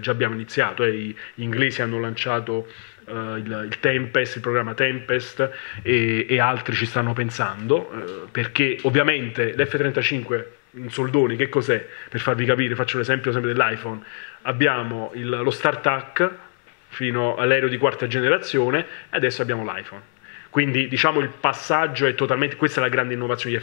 già abbiamo iniziato, eh, gli inglesi hanno lanciato uh, il, il, Tempest, il programma Tempest e, e altri ci stanno pensando, uh, perché ovviamente l'F-35 in soldoni che cos'è? Per farvi capire, faccio l'esempio sempre dell'iPhone, abbiamo il, lo StarTAC fino all'aereo di quarta generazione e adesso abbiamo l'iPhone. Quindi diciamo il passaggio è totalmente, questa è la grande innovazione di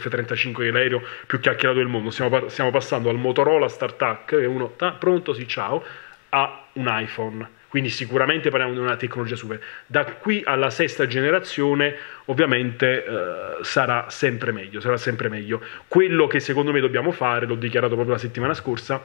F-35 che è l'aereo più chiacchierato del mondo, stiamo, stiamo passando al Motorola StarTAC, che è uno, ta, pronto, sì, ciao, a un iPhone. Quindi sicuramente parliamo di una tecnologia super. Da qui alla sesta generazione ovviamente eh, sarà sempre meglio, sarà sempre meglio. Quello che secondo me dobbiamo fare, l'ho dichiarato proprio la settimana scorsa,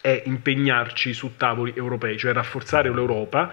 è impegnarci su tavoli europei, cioè rafforzare l'Europa.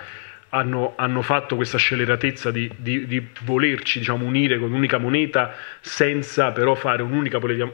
Hanno, hanno fatto questa scelleratezza di, di, di volerci diciamo, unire con un'unica moneta senza però fare un'unica politica,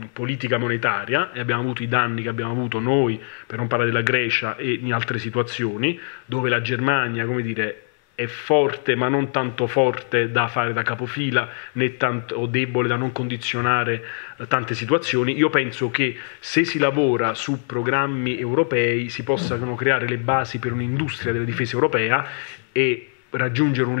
politica monetaria e abbiamo avuto i danni che abbiamo avuto noi, per non parlare della Grecia e in altre situazioni, dove la Germania, come dire, è forte ma non tanto forte da fare da capofila né tanto debole da non condizionare eh, tante situazioni, io penso che se si lavora su programmi europei si possano creare le basi per un'industria della difesa europea e raggiungere un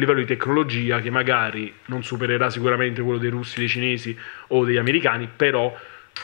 livello di tecnologia che magari non supererà sicuramente quello dei russi, dei cinesi o degli americani, però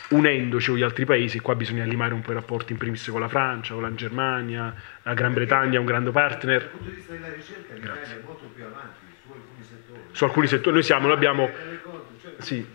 unendoci con gli altri paesi, qua bisogna limare un po' i rapporti in primis con la Francia, con la Germania, la Gran Bretagna è un grande partner. Dal punto di vista della ricerca l'Italia è molto più avanti su alcuni settori. Su alcuni settori, noi siamo, noi abbiamo... Sì.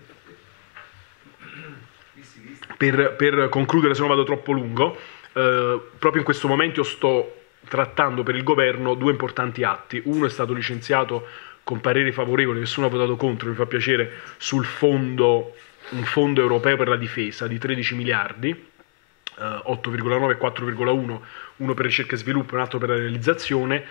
Per, per, concludere, se non vado troppo lungo, eh, proprio in questo momento io sto trattando per il governo due importanti atti. Uno è stato licenziato con pareri favorevoli, nessuno ha votato contro, mi fa piacere, sul fondo un fondo europeo per la difesa di 13 miliardi, eh, 8,9 e 4,1, uno per ricerca e sviluppo e un altro per la realizzazione,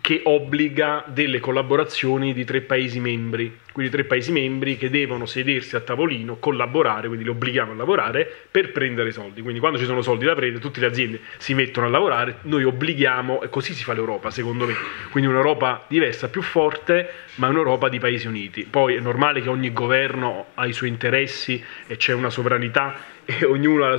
che obbliga delle collaborazioni di tre Paesi membri, quindi tre Paesi membri che devono sedersi a tavolino, collaborare, quindi li obblighiamo a lavorare per prendere soldi. Quindi quando ci sono soldi da prendere, tutte le aziende si mettono a lavorare, noi obblighiamo, e così si fa l'Europa, secondo me. Quindi un'Europa diversa, più forte, ma un'Europa di Paesi Uniti. Poi è normale che ogni governo ha i suoi interessi e c'è una sovranità e ognuno ha la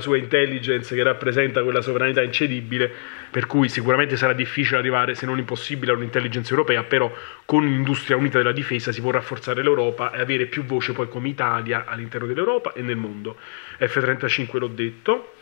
sua intelligence che rappresenta quella sovranità incedibile per cui sicuramente sarà difficile arrivare, se non impossibile, a un'intelligenza europea, però con un'industria unita della difesa si può rafforzare l'Europa e avere più voce poi come Italia all'interno dell'Europa e nel mondo. F-35 l'ho detto.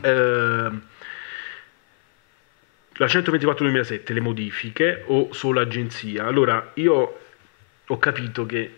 Eh, la 124-2007, le modifiche o solo agenzia? Allora, io ho capito che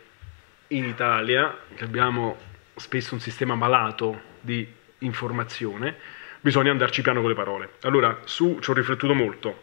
in Italia, che abbiamo spesso un sistema malato di informazione, bisogna andarci piano con le parole. Allora, su ci ho riflettuto molto.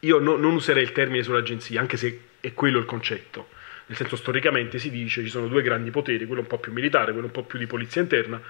Io no, non userei il termine sull'agenzia, anche se è quello il concetto. Nel senso, storicamente si dice ci sono due grandi poteri, quello un po' più militare, quello un po' più di polizia interna,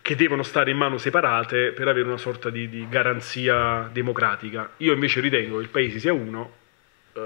che devono stare in mano separate per avere una sorta di, di garanzia democratica. Io invece ritengo che il paese sia uno, eh,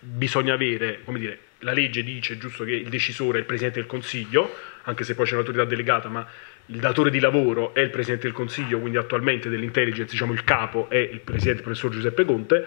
bisogna avere, come dire, la legge dice giusto che il decisore è il Presidente del Consiglio, anche se poi c'è un'autorità delegata, ma il datore di lavoro è il Presidente del Consiglio, quindi attualmente dell'intelligence diciamo, il capo è il Presidente professor Giuseppe Conte,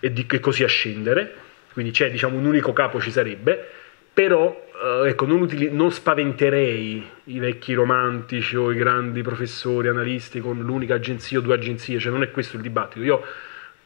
e di che così a scendere, quindi c'è diciamo, un unico capo ci sarebbe, però eh, ecco, non, utili- non, spaventerei i vecchi romantici o i grandi professori, analisti con l'unica agenzia o due agenzie, cioè non è questo il dibattito. Io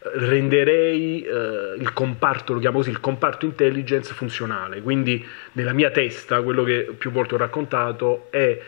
renderei eh, il comparto, lo chiamo così, il comparto intelligence funzionale, quindi nella mia testa quello che più volte ho raccontato è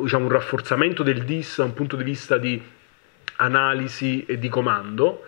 diciamo, un rafforzamento del DIS da un punto di vista di analisi e di comando,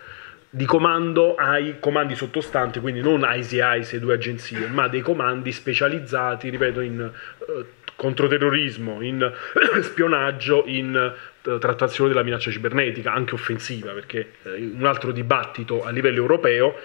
di comando ai comandi sottostanti, quindi non ISI e ISE, due agenzie, ma dei comandi specializzati, ripeto, in eh, controterrorismo, in spionaggio, in eh, trattazione della minaccia cibernetica, anche offensiva, perché eh, un altro dibattito a livello europeo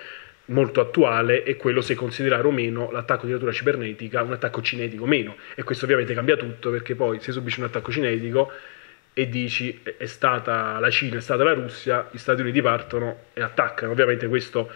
molto attuale è quello se considerare o meno l'attacco di natura cibernetica un attacco cinetico o meno. E questo ovviamente cambia tutto perché poi se subisci un attacco cinetico e dici è stata la Cina, è stata la Russia, gli Stati Uniti partono e attaccano, ovviamente questo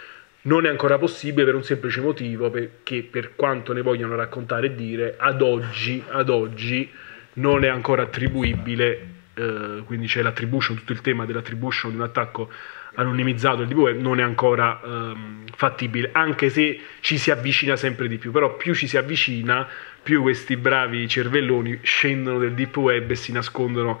non è ancora possibile per un semplice motivo perché per quanto ne vogliono raccontare e dire ad oggi, ad oggi non è ancora attribuibile, eh, quindi c'è l'attribution, tutto il tema dell'attribution di un attacco anonimizzato il deep web non è ancora ehm, fattibile, anche se ci si avvicina sempre di più, però più ci si avvicina, più questi bravi cervelloni scendono del deep web e si nascondono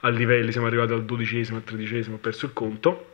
a livelli, siamo arrivati al dodicesimo, al tredicesimo, ho perso il conto.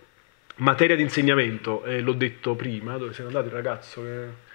Materia di insegnamento, eh, l'ho detto prima, dove sei andato il ragazzo che...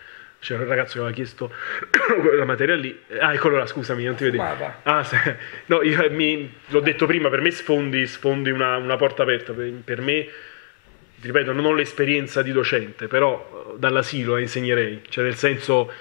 C'era un ragazzo che aveva chiesto quella materia lì. Ah, eccolo là, scusami, non ti vedevo. Ah, se- no, io eh, mi- l'ho detto prima, per me sfondi, sfondi una, una porta aperta. Per, per me, ti ripeto, non ho l'esperienza di docente, però eh, dall'asilo la insegnerei. Cioè, nel senso,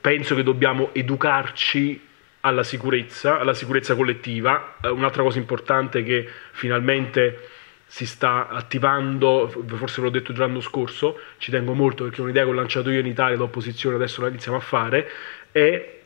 penso che dobbiamo educarci alla sicurezza, alla sicurezza collettiva. Eh, un'altra cosa importante che finalmente si sta attivando, forse l'ho detto già l'anno scorso, ci tengo molto perché è un'idea che ho lanciato io in Italia da opposizione, adesso la iniziamo a fare, è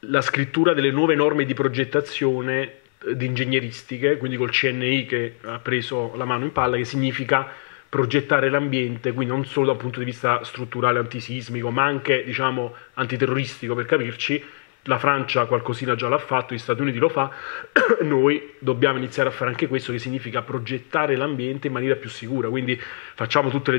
la scrittura delle nuove norme di progettazione eh, di ingegneristiche, quindi col CNI che ha preso la mano in palla, che significa progettare l'ambiente, quindi non solo dal punto di vista strutturale antisismico, ma anche diciamo antiterroristico per capirci. La Francia qualcosina già l'ha fatto, gli Stati Uniti lo fa, noi dobbiamo iniziare a fare anche questo che significa progettare l'ambiente in maniera più sicura, quindi facciamo tutte le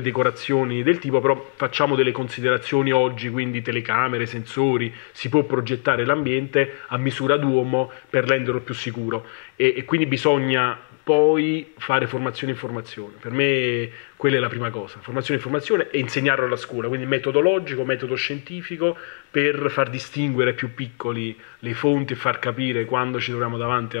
decorazioni del tipo, però facciamo delle considerazioni oggi, quindi telecamere, sensori, si può progettare l'ambiente a misura d'uomo per renderlo più sicuro. E, e quindi bisogna poi fare formazione e informazione. Per me quella è la prima cosa, formazione e informazione e insegnarlo alla scuola, quindi metodologico, metodo scientifico per far distinguere più piccoli le fonti e far capire quando ci troviamo davanti a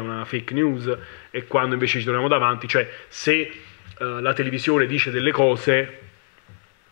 una fake news e quando invece ci troviamo davanti, cioè se eh, la televisione dice delle cose,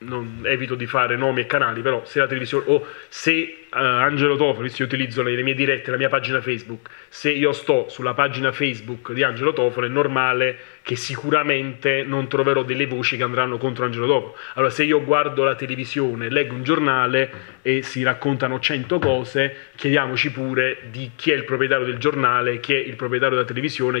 non evito di fare nomi e canali, però se la televisione o se eh, Angelo Tofoli, se io utilizzo le, le mie dirette, la mia pagina Facebook, se io sto sulla pagina Facebook di Angelo Tofoli, è normale che sicuramente non troverò delle voci che andranno contro Angelo Tofoli. Allora, se io guardo la televisione, leggo un giornale e si raccontano 100 cose, chiediamoci pure di chi è il proprietario del giornale, chi è il proprietario della televisione,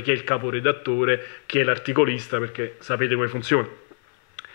chi è il caporedattore, chi è l'articolista, perché sapete come funziona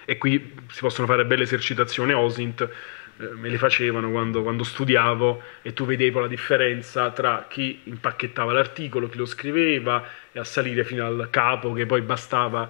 e qui si possono fare belle esercitazioni OSINT, eh, me le facevano quando, quando studiavo e tu vedevi la differenza tra chi impacchettava l'articolo, chi lo scriveva e a salire fino al capo che poi bastava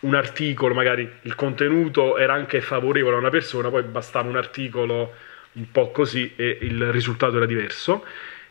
un articolo, magari il contenuto era anche favorevole a una persona, poi bastava un articolo un po' così e il risultato era diverso.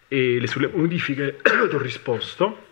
E le, sulle modifiche ti ho risposto.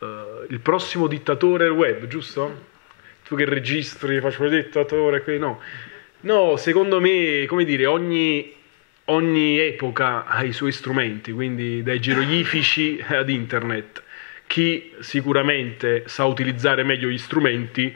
Eh, il prossimo dittatore web, giusto? tu che registri, faccio vedere dittatore, qui no. No, secondo me, come dire, ogni, ogni epoca ha i suoi strumenti, quindi dai geroglifici ad internet. Chi sicuramente sa utilizzare meglio gli strumenti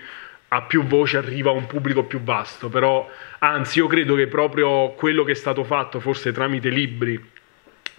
ha più voce, arriva a un pubblico più vasto, però anzi io credo che proprio quello che è stato fatto, forse tramite libri,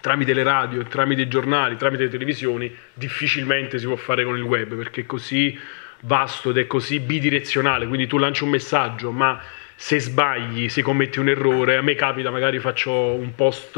tramite le radio, tramite i giornali, tramite le televisioni, difficilmente si può fare con il web, perché è così vasto ed è così bidirezionale, quindi tu lanci un messaggio, ma se sbagli, se commetti un errore, a me capita, magari faccio un post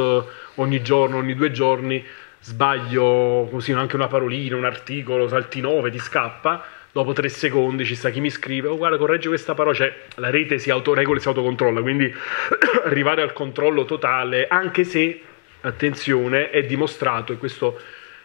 ogni giorno, ogni due giorni, sbaglio così anche una parolina, un articolo, salti 9, ti scappa, dopo tre secondi ci sta chi mi scrive, oh guarda corregge questa parola, cioè la rete si autoregola e si autocontrolla, quindi arrivare al controllo totale, anche se, attenzione, è dimostrato, e questo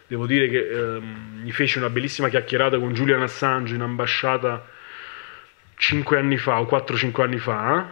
devo dire che ehm, mi fece una bellissima chiacchierata con Julian Assange in ambasciata 5 anni fa o 4-5 anni fa,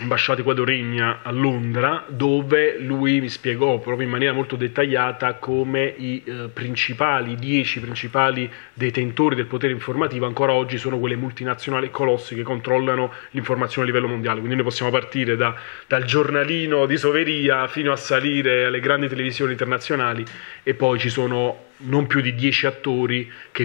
ambasciata Equadoregna a Londra, dove lui mi spiegò proprio in maniera molto dettagliata come i eh, principali, i 10 principali detentori del potere informativo ancora oggi sono quelle multinazionali colossi che controllano l'informazione a livello mondiale. Quindi noi possiamo partire da, dal giornalino di Soveria fino a salire alle grandi televisioni internazionali e poi ci sono non più di 10 attori che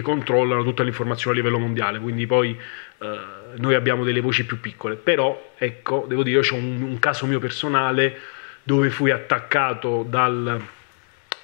controllano tutta l'informazione a livello mondiale. Quindi poi eh, noi abbiamo delle voci più piccole, però ecco, devo dire, io ho un, un caso mio personale dove fui attaccato dal,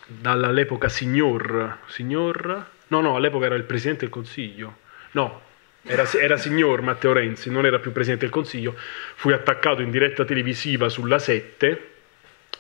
dall'epoca signor, signor, no no, all'epoca era il Presidente del Consiglio, no, era, era signor Matteo Renzi, non era più Presidente del Consiglio, fui attaccato in diretta televisiva sulla 7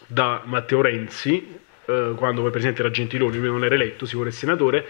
da Matteo Renzi, eh, quando poi Presidente era Gentiloni, lui non era eletto, si vuole senatore,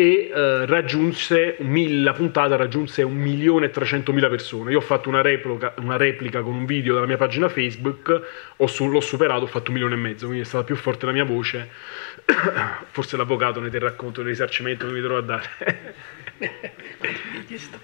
e eh, raggiunse, la puntata raggiunse 1.300.000 persone. Io ho fatto una replica, una replica, con un video dalla mia pagina Facebook, su, l'ho superato, ho fatto un milione e mezzo, quindi è stata più forte la mia voce. Forse l'avvocato ne terrà conto del risarcimento che mi dovrò dare.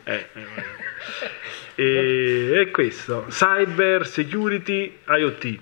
Eh, eh, e, questo, cyber security IoT,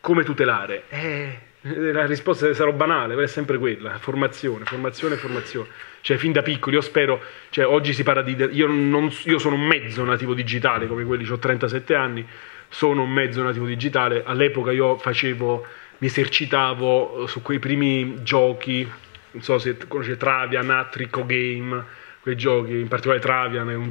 come tutelare? Eh, la risposta sarà banale, è sempre quella, formazione, formazione, formazione. Cioè, fin da piccoli, io spero, cioè, oggi si parla di... Io, non, io sono un mezzo nativo digitale, come quelli, ho 37 anni, sono un mezzo nativo digitale, all'epoca io facevo, mi esercitavo su quei primi giochi, non so se conoscete Travian, Atrico Game, quei giochi, in particolare Travian è un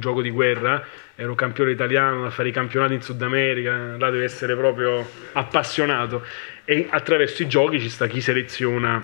gioco di guerra, ero campione italiano a fare i campionati in Sud America, là deve essere proprio appassionato e attraverso i giochi ci sta chi seleziona,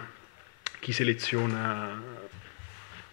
chi seleziona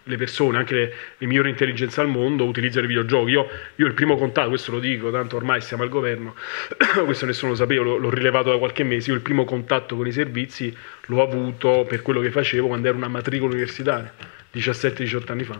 le persone, anche le, le, migliori intelligenze al mondo utilizzano i videogiochi. Io, io, il primo contatto, questo lo dico, tanto ormai siamo al governo, questo nessuno lo sapeva, l'ho, l'ho, rilevato da qualche mese, io il primo contatto con i servizi l'ho avuto per quello che facevo quando ero una matricola universitaria, 17-18 anni fa.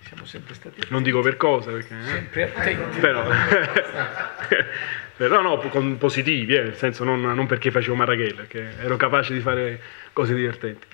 Siamo sempre stati Non dico per cosa, perché, eh? sempre attenti. Però, però no, con positivi, eh, nel senso non, non perché facevo Marraghella, perché ero capace di fare cose divertenti.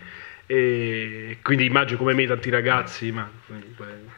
E quindi immagino come me tanti ragazzi, ma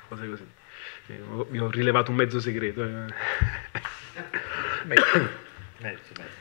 cose così. Vi ho rilevato un mezzo segreto. Eh. mezzo, mezzo.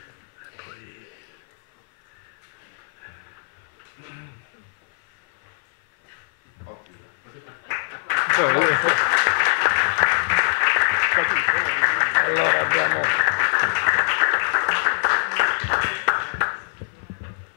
Allora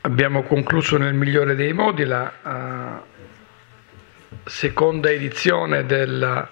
Abbiamo concluso nel migliore dei modi la uh, seconda edizione della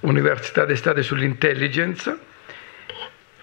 Università d'estate sull'intelligence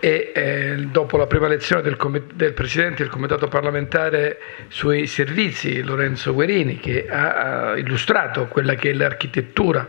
e eh, dopo la prima lezione del, del, Presidente del Comitato parlamentare sui servizi, Lorenzo Guerini, che ha, ha illustrato quella che è l'architettura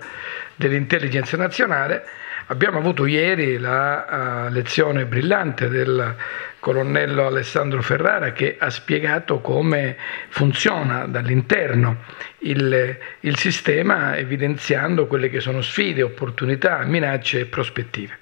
dell'intelligence nazionale, Abbiamo avuto ieri la uh, lezione brillante del colonnello Alessandro Ferrara che ha spiegato come funziona dall'interno il, il sistema evidenziando quelle che sono sfide, opportunità, minacce e prospettive.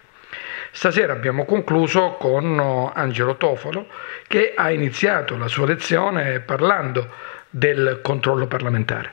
Stasera abbiamo concluso con Angelo Tofolo che ha iniziato la sua lezione parlando del controllo parlamentare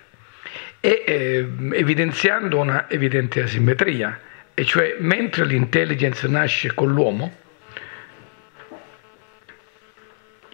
e eh, evidenziando una evidente asimmetria e cioè mentre l'intelligence nasce con l'uomo,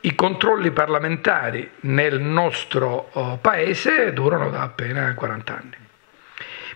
i controlli parlamentari nel nostro oh, paese durano da appena 40 anni.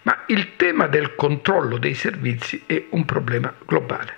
Ma il tema del controllo dei servizi è un problema globale.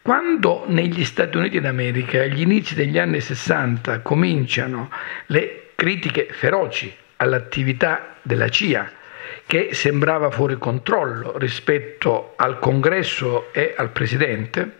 Quando negli Stati Uniti d'America, agli inizi degli anni 60, cominciano le critiche feroci all'attività della CIA, che sembrava fuori controllo rispetto al congresso e al presidente,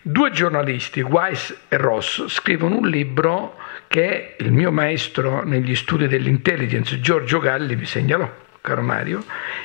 due giornalisti, Weiss e Ross, scrivono un libro che il mio maestro negli studi dell'intelligence, Giorgio Galli, mi segnalò, caro Mario,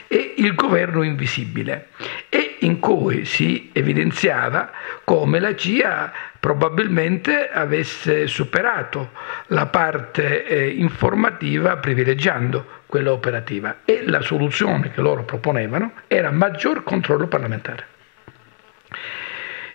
è Il governo invisibile, e in cui si evidenziava come la CIA probabilmente avesse superato la parte eh, informativa privilegiando quella operativa e la soluzione che loro proponevano era maggior controllo parlamentare.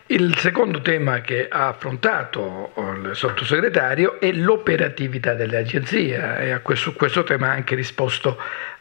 Il secondo tema che ha affrontato il sottosegretario è l'operatività delle agenzie e a questo, questo tema ha anche risposto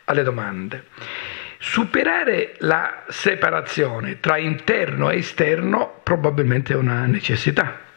alle domande. Superare la separazione tra interno e esterno probabilmente è una necessità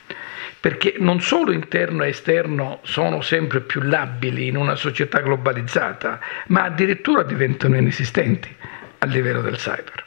perché non solo interno e esterno sono sempre più labili in una società globalizzata, ma addirittura diventano inesistenti a livello del cyber.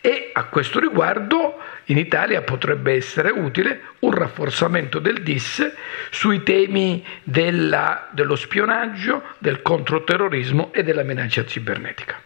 E a questo riguardo in Italia potrebbe essere utile un rafforzamento del DIS sui temi della, dello spionaggio, del controterrorismo e della minaccia cibernetica.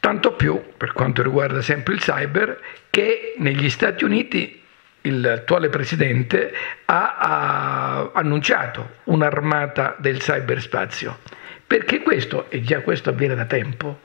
Tanto più, per quanto riguarda sempre il cyber, che negli Stati Uniti l'attuale presidente ha, ha annunciato un'armata del cyberspazio, perché questo, e già questo avviene da tempo,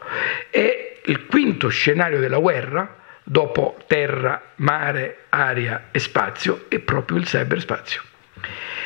è il quinto scenario della guerra, dopo terra, mare, aria e spazio, è proprio il cyberspazio.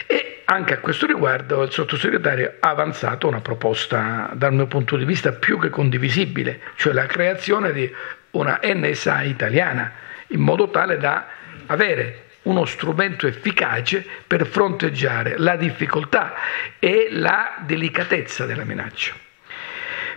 E anche a questo riguardo il sottosegretario ha avanzato una proposta dal mio punto di vista più che condivisibile, cioè la creazione di una NSA italiana, in modo tale da avere uno strumento efficace per fronteggiare la difficoltà e la delicatezza della minaccia.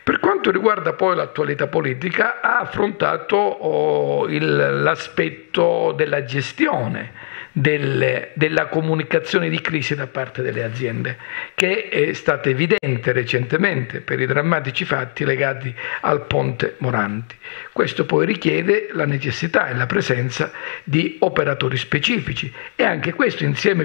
Per quanto riguarda poi l'attualità politica, ha affrontato oh, il, l'aspetto della gestione delle, della comunicazione di crisi da parte delle aziende, che è stata evidente recentemente per i drammatici fatti legati al ponte Moranti. Questo poi richiede la necessità e la presenza di operatori specifici e anche questo insieme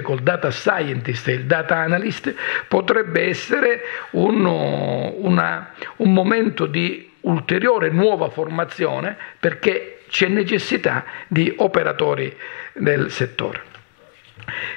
col data scientist e il data analyst potrebbe essere un, una, un momento di ulteriore nuova formazione perché c'è necessità di operatori del settore.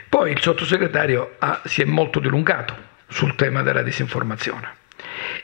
Poi il sottosegretario ha, si è molto dilungato sul tema della disinformazione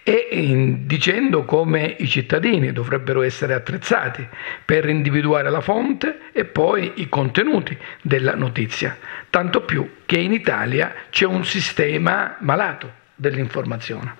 e dicendo come i cittadini dovrebbero essere attrezzati per individuare la fonte e poi i contenuti della notizia, tanto più che in Italia c'è un sistema malato dell'informazione.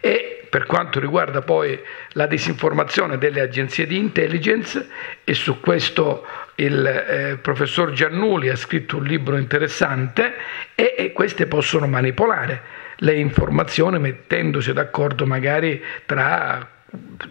E per quanto riguarda poi la disinformazione delle agenzie di intelligence, e su questo il eh, professor Giannuli ha scritto un libro interessante e, e queste possono manipolare le informazioni mettendosi d'accordo magari tra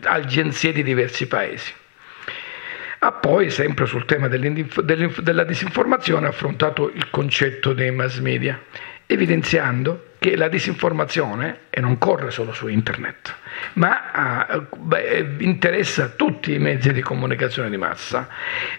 agenzie di diversi paesi. Ha poi, sempre sul tema della disinformazione, affrontato il concetto dei mass media, evidenziando che la disinformazione, e non corre solo su internet, ma ah, beh, interessa tutti i mezzi di comunicazione di massa,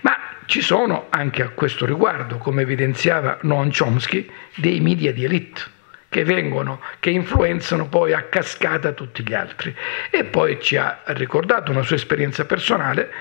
ma ci sono anche a questo riguardo, come evidenziava Noam Chomsky, dei media di elite che vengono, che influenzano poi a cascata tutti gli altri. E poi ci ha ricordato una sua esperienza personale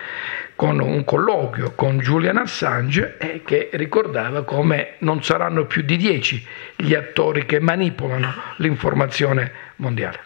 con un colloquio con Julian Assange eh, che ricordava come non saranno più di dieci gli attori che manipolano l'informazione mondiale.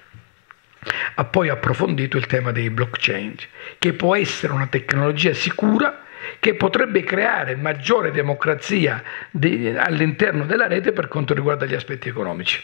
Ha poi approfondito il tema dei blockchain, che può essere una tecnologia sicura che potrebbe creare maggiore democrazia di, all'interno della rete per quanto riguarda gli aspetti economici.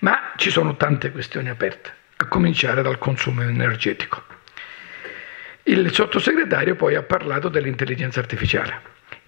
Ma ci sono tante questioni aperte, a cominciare dal consumo energetico. Il sottosegretario poi ha parlato dell'intelligenza artificiale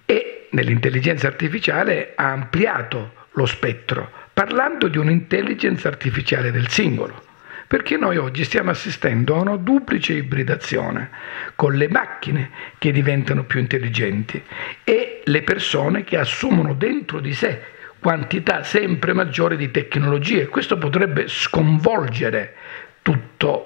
e nell'intelligenza artificiale ha ampliato lo spettro, parlando di un'intelligenza artificiale del singolo perché noi oggi stiamo assistendo a una duplice ibridazione con le macchine che diventano più intelligenti e le persone che assumono dentro di sé quantità sempre maggiore di tecnologie. Questo potrebbe sconvolgere tutta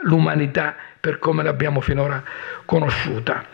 l'umanità per come l'abbiamo finora conosciuta.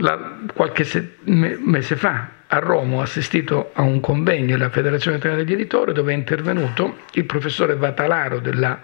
La, qualche se, mese fa a Roma ho assistito a un convegno della Federazione Italiana degli Editori dove è intervenuto il professore Vatalaro della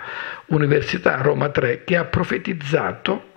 Università Roma 3 che ha profetizzato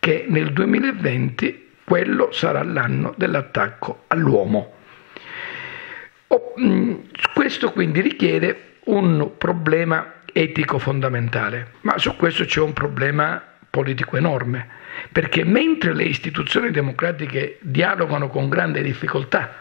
che nel 2020 quello sarà l'anno dell'attacco all'uomo. Mm, questo quindi richiede un problema etico fondamentale, ma su questo c'è un problema politico enorme, perché mentre le istituzioni democratiche dialogano con grande difficoltà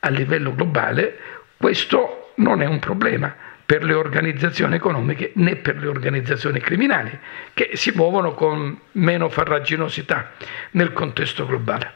a livello globale, questo non è un problema per le organizzazioni economiche né per le organizzazioni criminali, che si muovono con meno farraginosità nel contesto globale.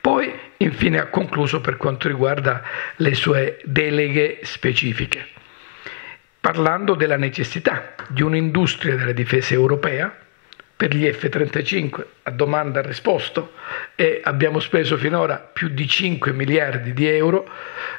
Poi, infine, ha concluso per quanto riguarda le sue deleghe specifiche, parlando della necessità di un'industria della difesa europea per gli F-35 a domanda risposto e abbiamo speso finora più di 5 miliardi di euro,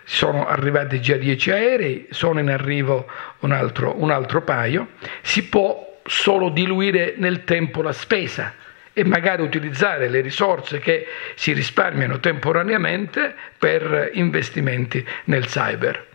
sono arrivati già 10 aerei, sono in arrivo un altro, un altro paio, si può solo diluire nel tempo la spesa e magari utilizzare le risorse che si risparmiano temporaneamente per investimenti nel cyber.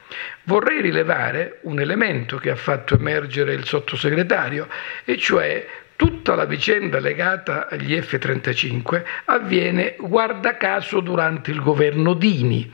Vorrei rilevare un elemento che ha fatto emergere il sottosegretario, e cioè Tutta la vicenda legata agli F-35 avviene, guarda caso, durante il governo Dini,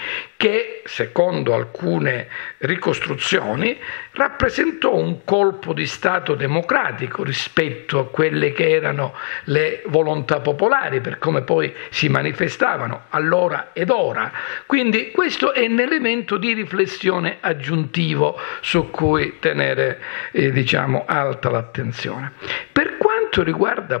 che, secondo alcune ricostruzioni, rappresentò un colpo di Stato democratico rispetto a quelle che erano le volontà popolari, per come poi si manifestavano allora ed ora. Quindi questo è un elemento di riflessione aggiuntivo su cui tenere eh, diciamo, alta l'attenzione. Per quanto riguarda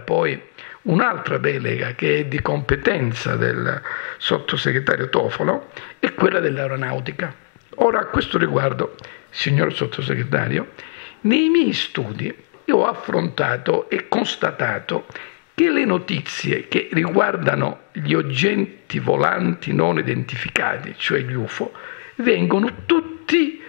poi Un'altra delega che è di competenza del sottosegretario Tofolo è quella dell'aeronautica. Ora, a questo riguardo, signor sottosegretario, nei miei studi io ho affrontato e constatato che le notizie che riguardano gli oggetti volanti non identificati, cioè gli UFO, vengono tutti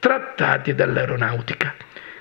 trattati dall'aeronautica.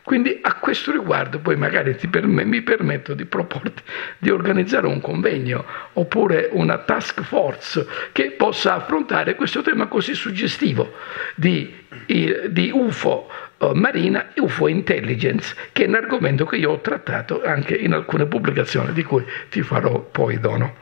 Quindi a questo riguardo poi magari perm- mi permetto di proporti di organizzare un convegno oppure una task force che possa affrontare questo tema così suggestivo di, di UFO eh, marina e UFO intelligence, che è un argomento che io ho trattato anche in alcune pubblicazioni di cui ti farò poi dono.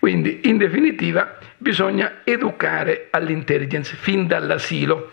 Quindi in definitiva bisogna educare all'intelligence fin dall'asilo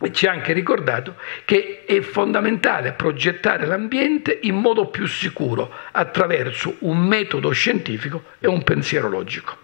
e ci ha anche ricordato che è fondamentale progettare l'ambiente in modo più sicuro attraverso un metodo scientifico e un pensiero logico.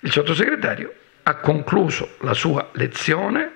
Il sottosegretario ha concluso la sua lezione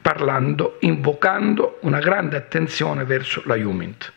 parlando, invocando una grande attenzione verso la HUMINT,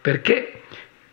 perché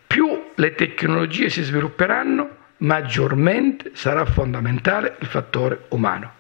più le tecnologie si svilupperanno, maggiormente sarà fondamentale il fattore umano.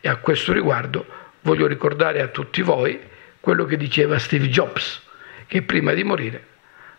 E a questo riguardo voglio ricordare a tutti voi quello che diceva Steve Jobs, che prima di morire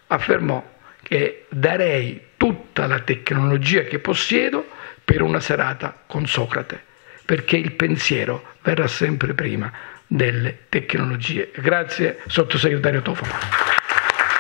affermò che darei tutta la tecnologia che possiedo per una serata con Socrate, perché il pensiero verrà sempre prima delle tecnologie. Grazie sottosegretario Tofano.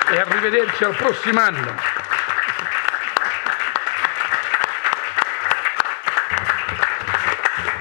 E arrivederci al prossimo anno.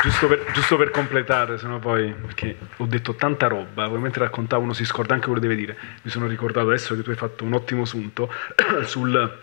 Giusto per, giusto per, completare, sennò poi, perché ho detto tanta roba, poi mentre raccontavo uno si scorda anche quello che deve dire. Mi sono ricordato adesso che tu hai fatto un ottimo assunto sul,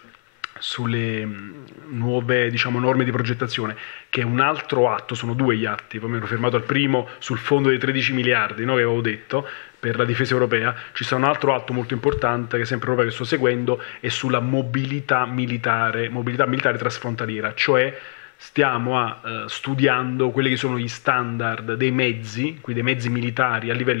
sulle mm, nuove diciamo, norme di progettazione, che è un altro atto, sono due gli atti, poi mi ero fermato al primo sul fondo dei 13 miliardi no, che avevo detto per la difesa europea, ci sarà un altro atto molto importante che sempre europeo che sto seguendo, è sulla mobilità militare, mobilità militare trasfrontaliera, cioè stiamo a, uh, studiando quelli che sono gli standard dei mezzi, quindi dei mezzi militari a livello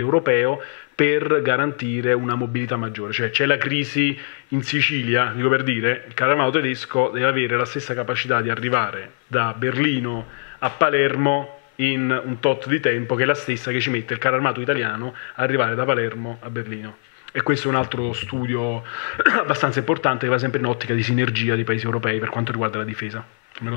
europeo, per garantire una mobilità maggiore. Cioè c'è la crisi in Sicilia, dico per dire, il carro tedesco deve avere la stessa capacità di arrivare da Berlino a Palermo in un tot di tempo che è la stessa che ci mette il carro armato italiano a arrivare da Palermo a Berlino. E questo è un altro studio abbastanza importante che va sempre in ottica di sinergia dei paesi europei per quanto riguarda la difesa. Me lo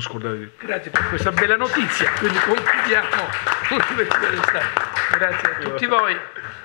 scordate di Grazie per questa bella notizia, quindi concludiamo l'Università. Grazie a tutti voi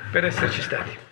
per esserci stati.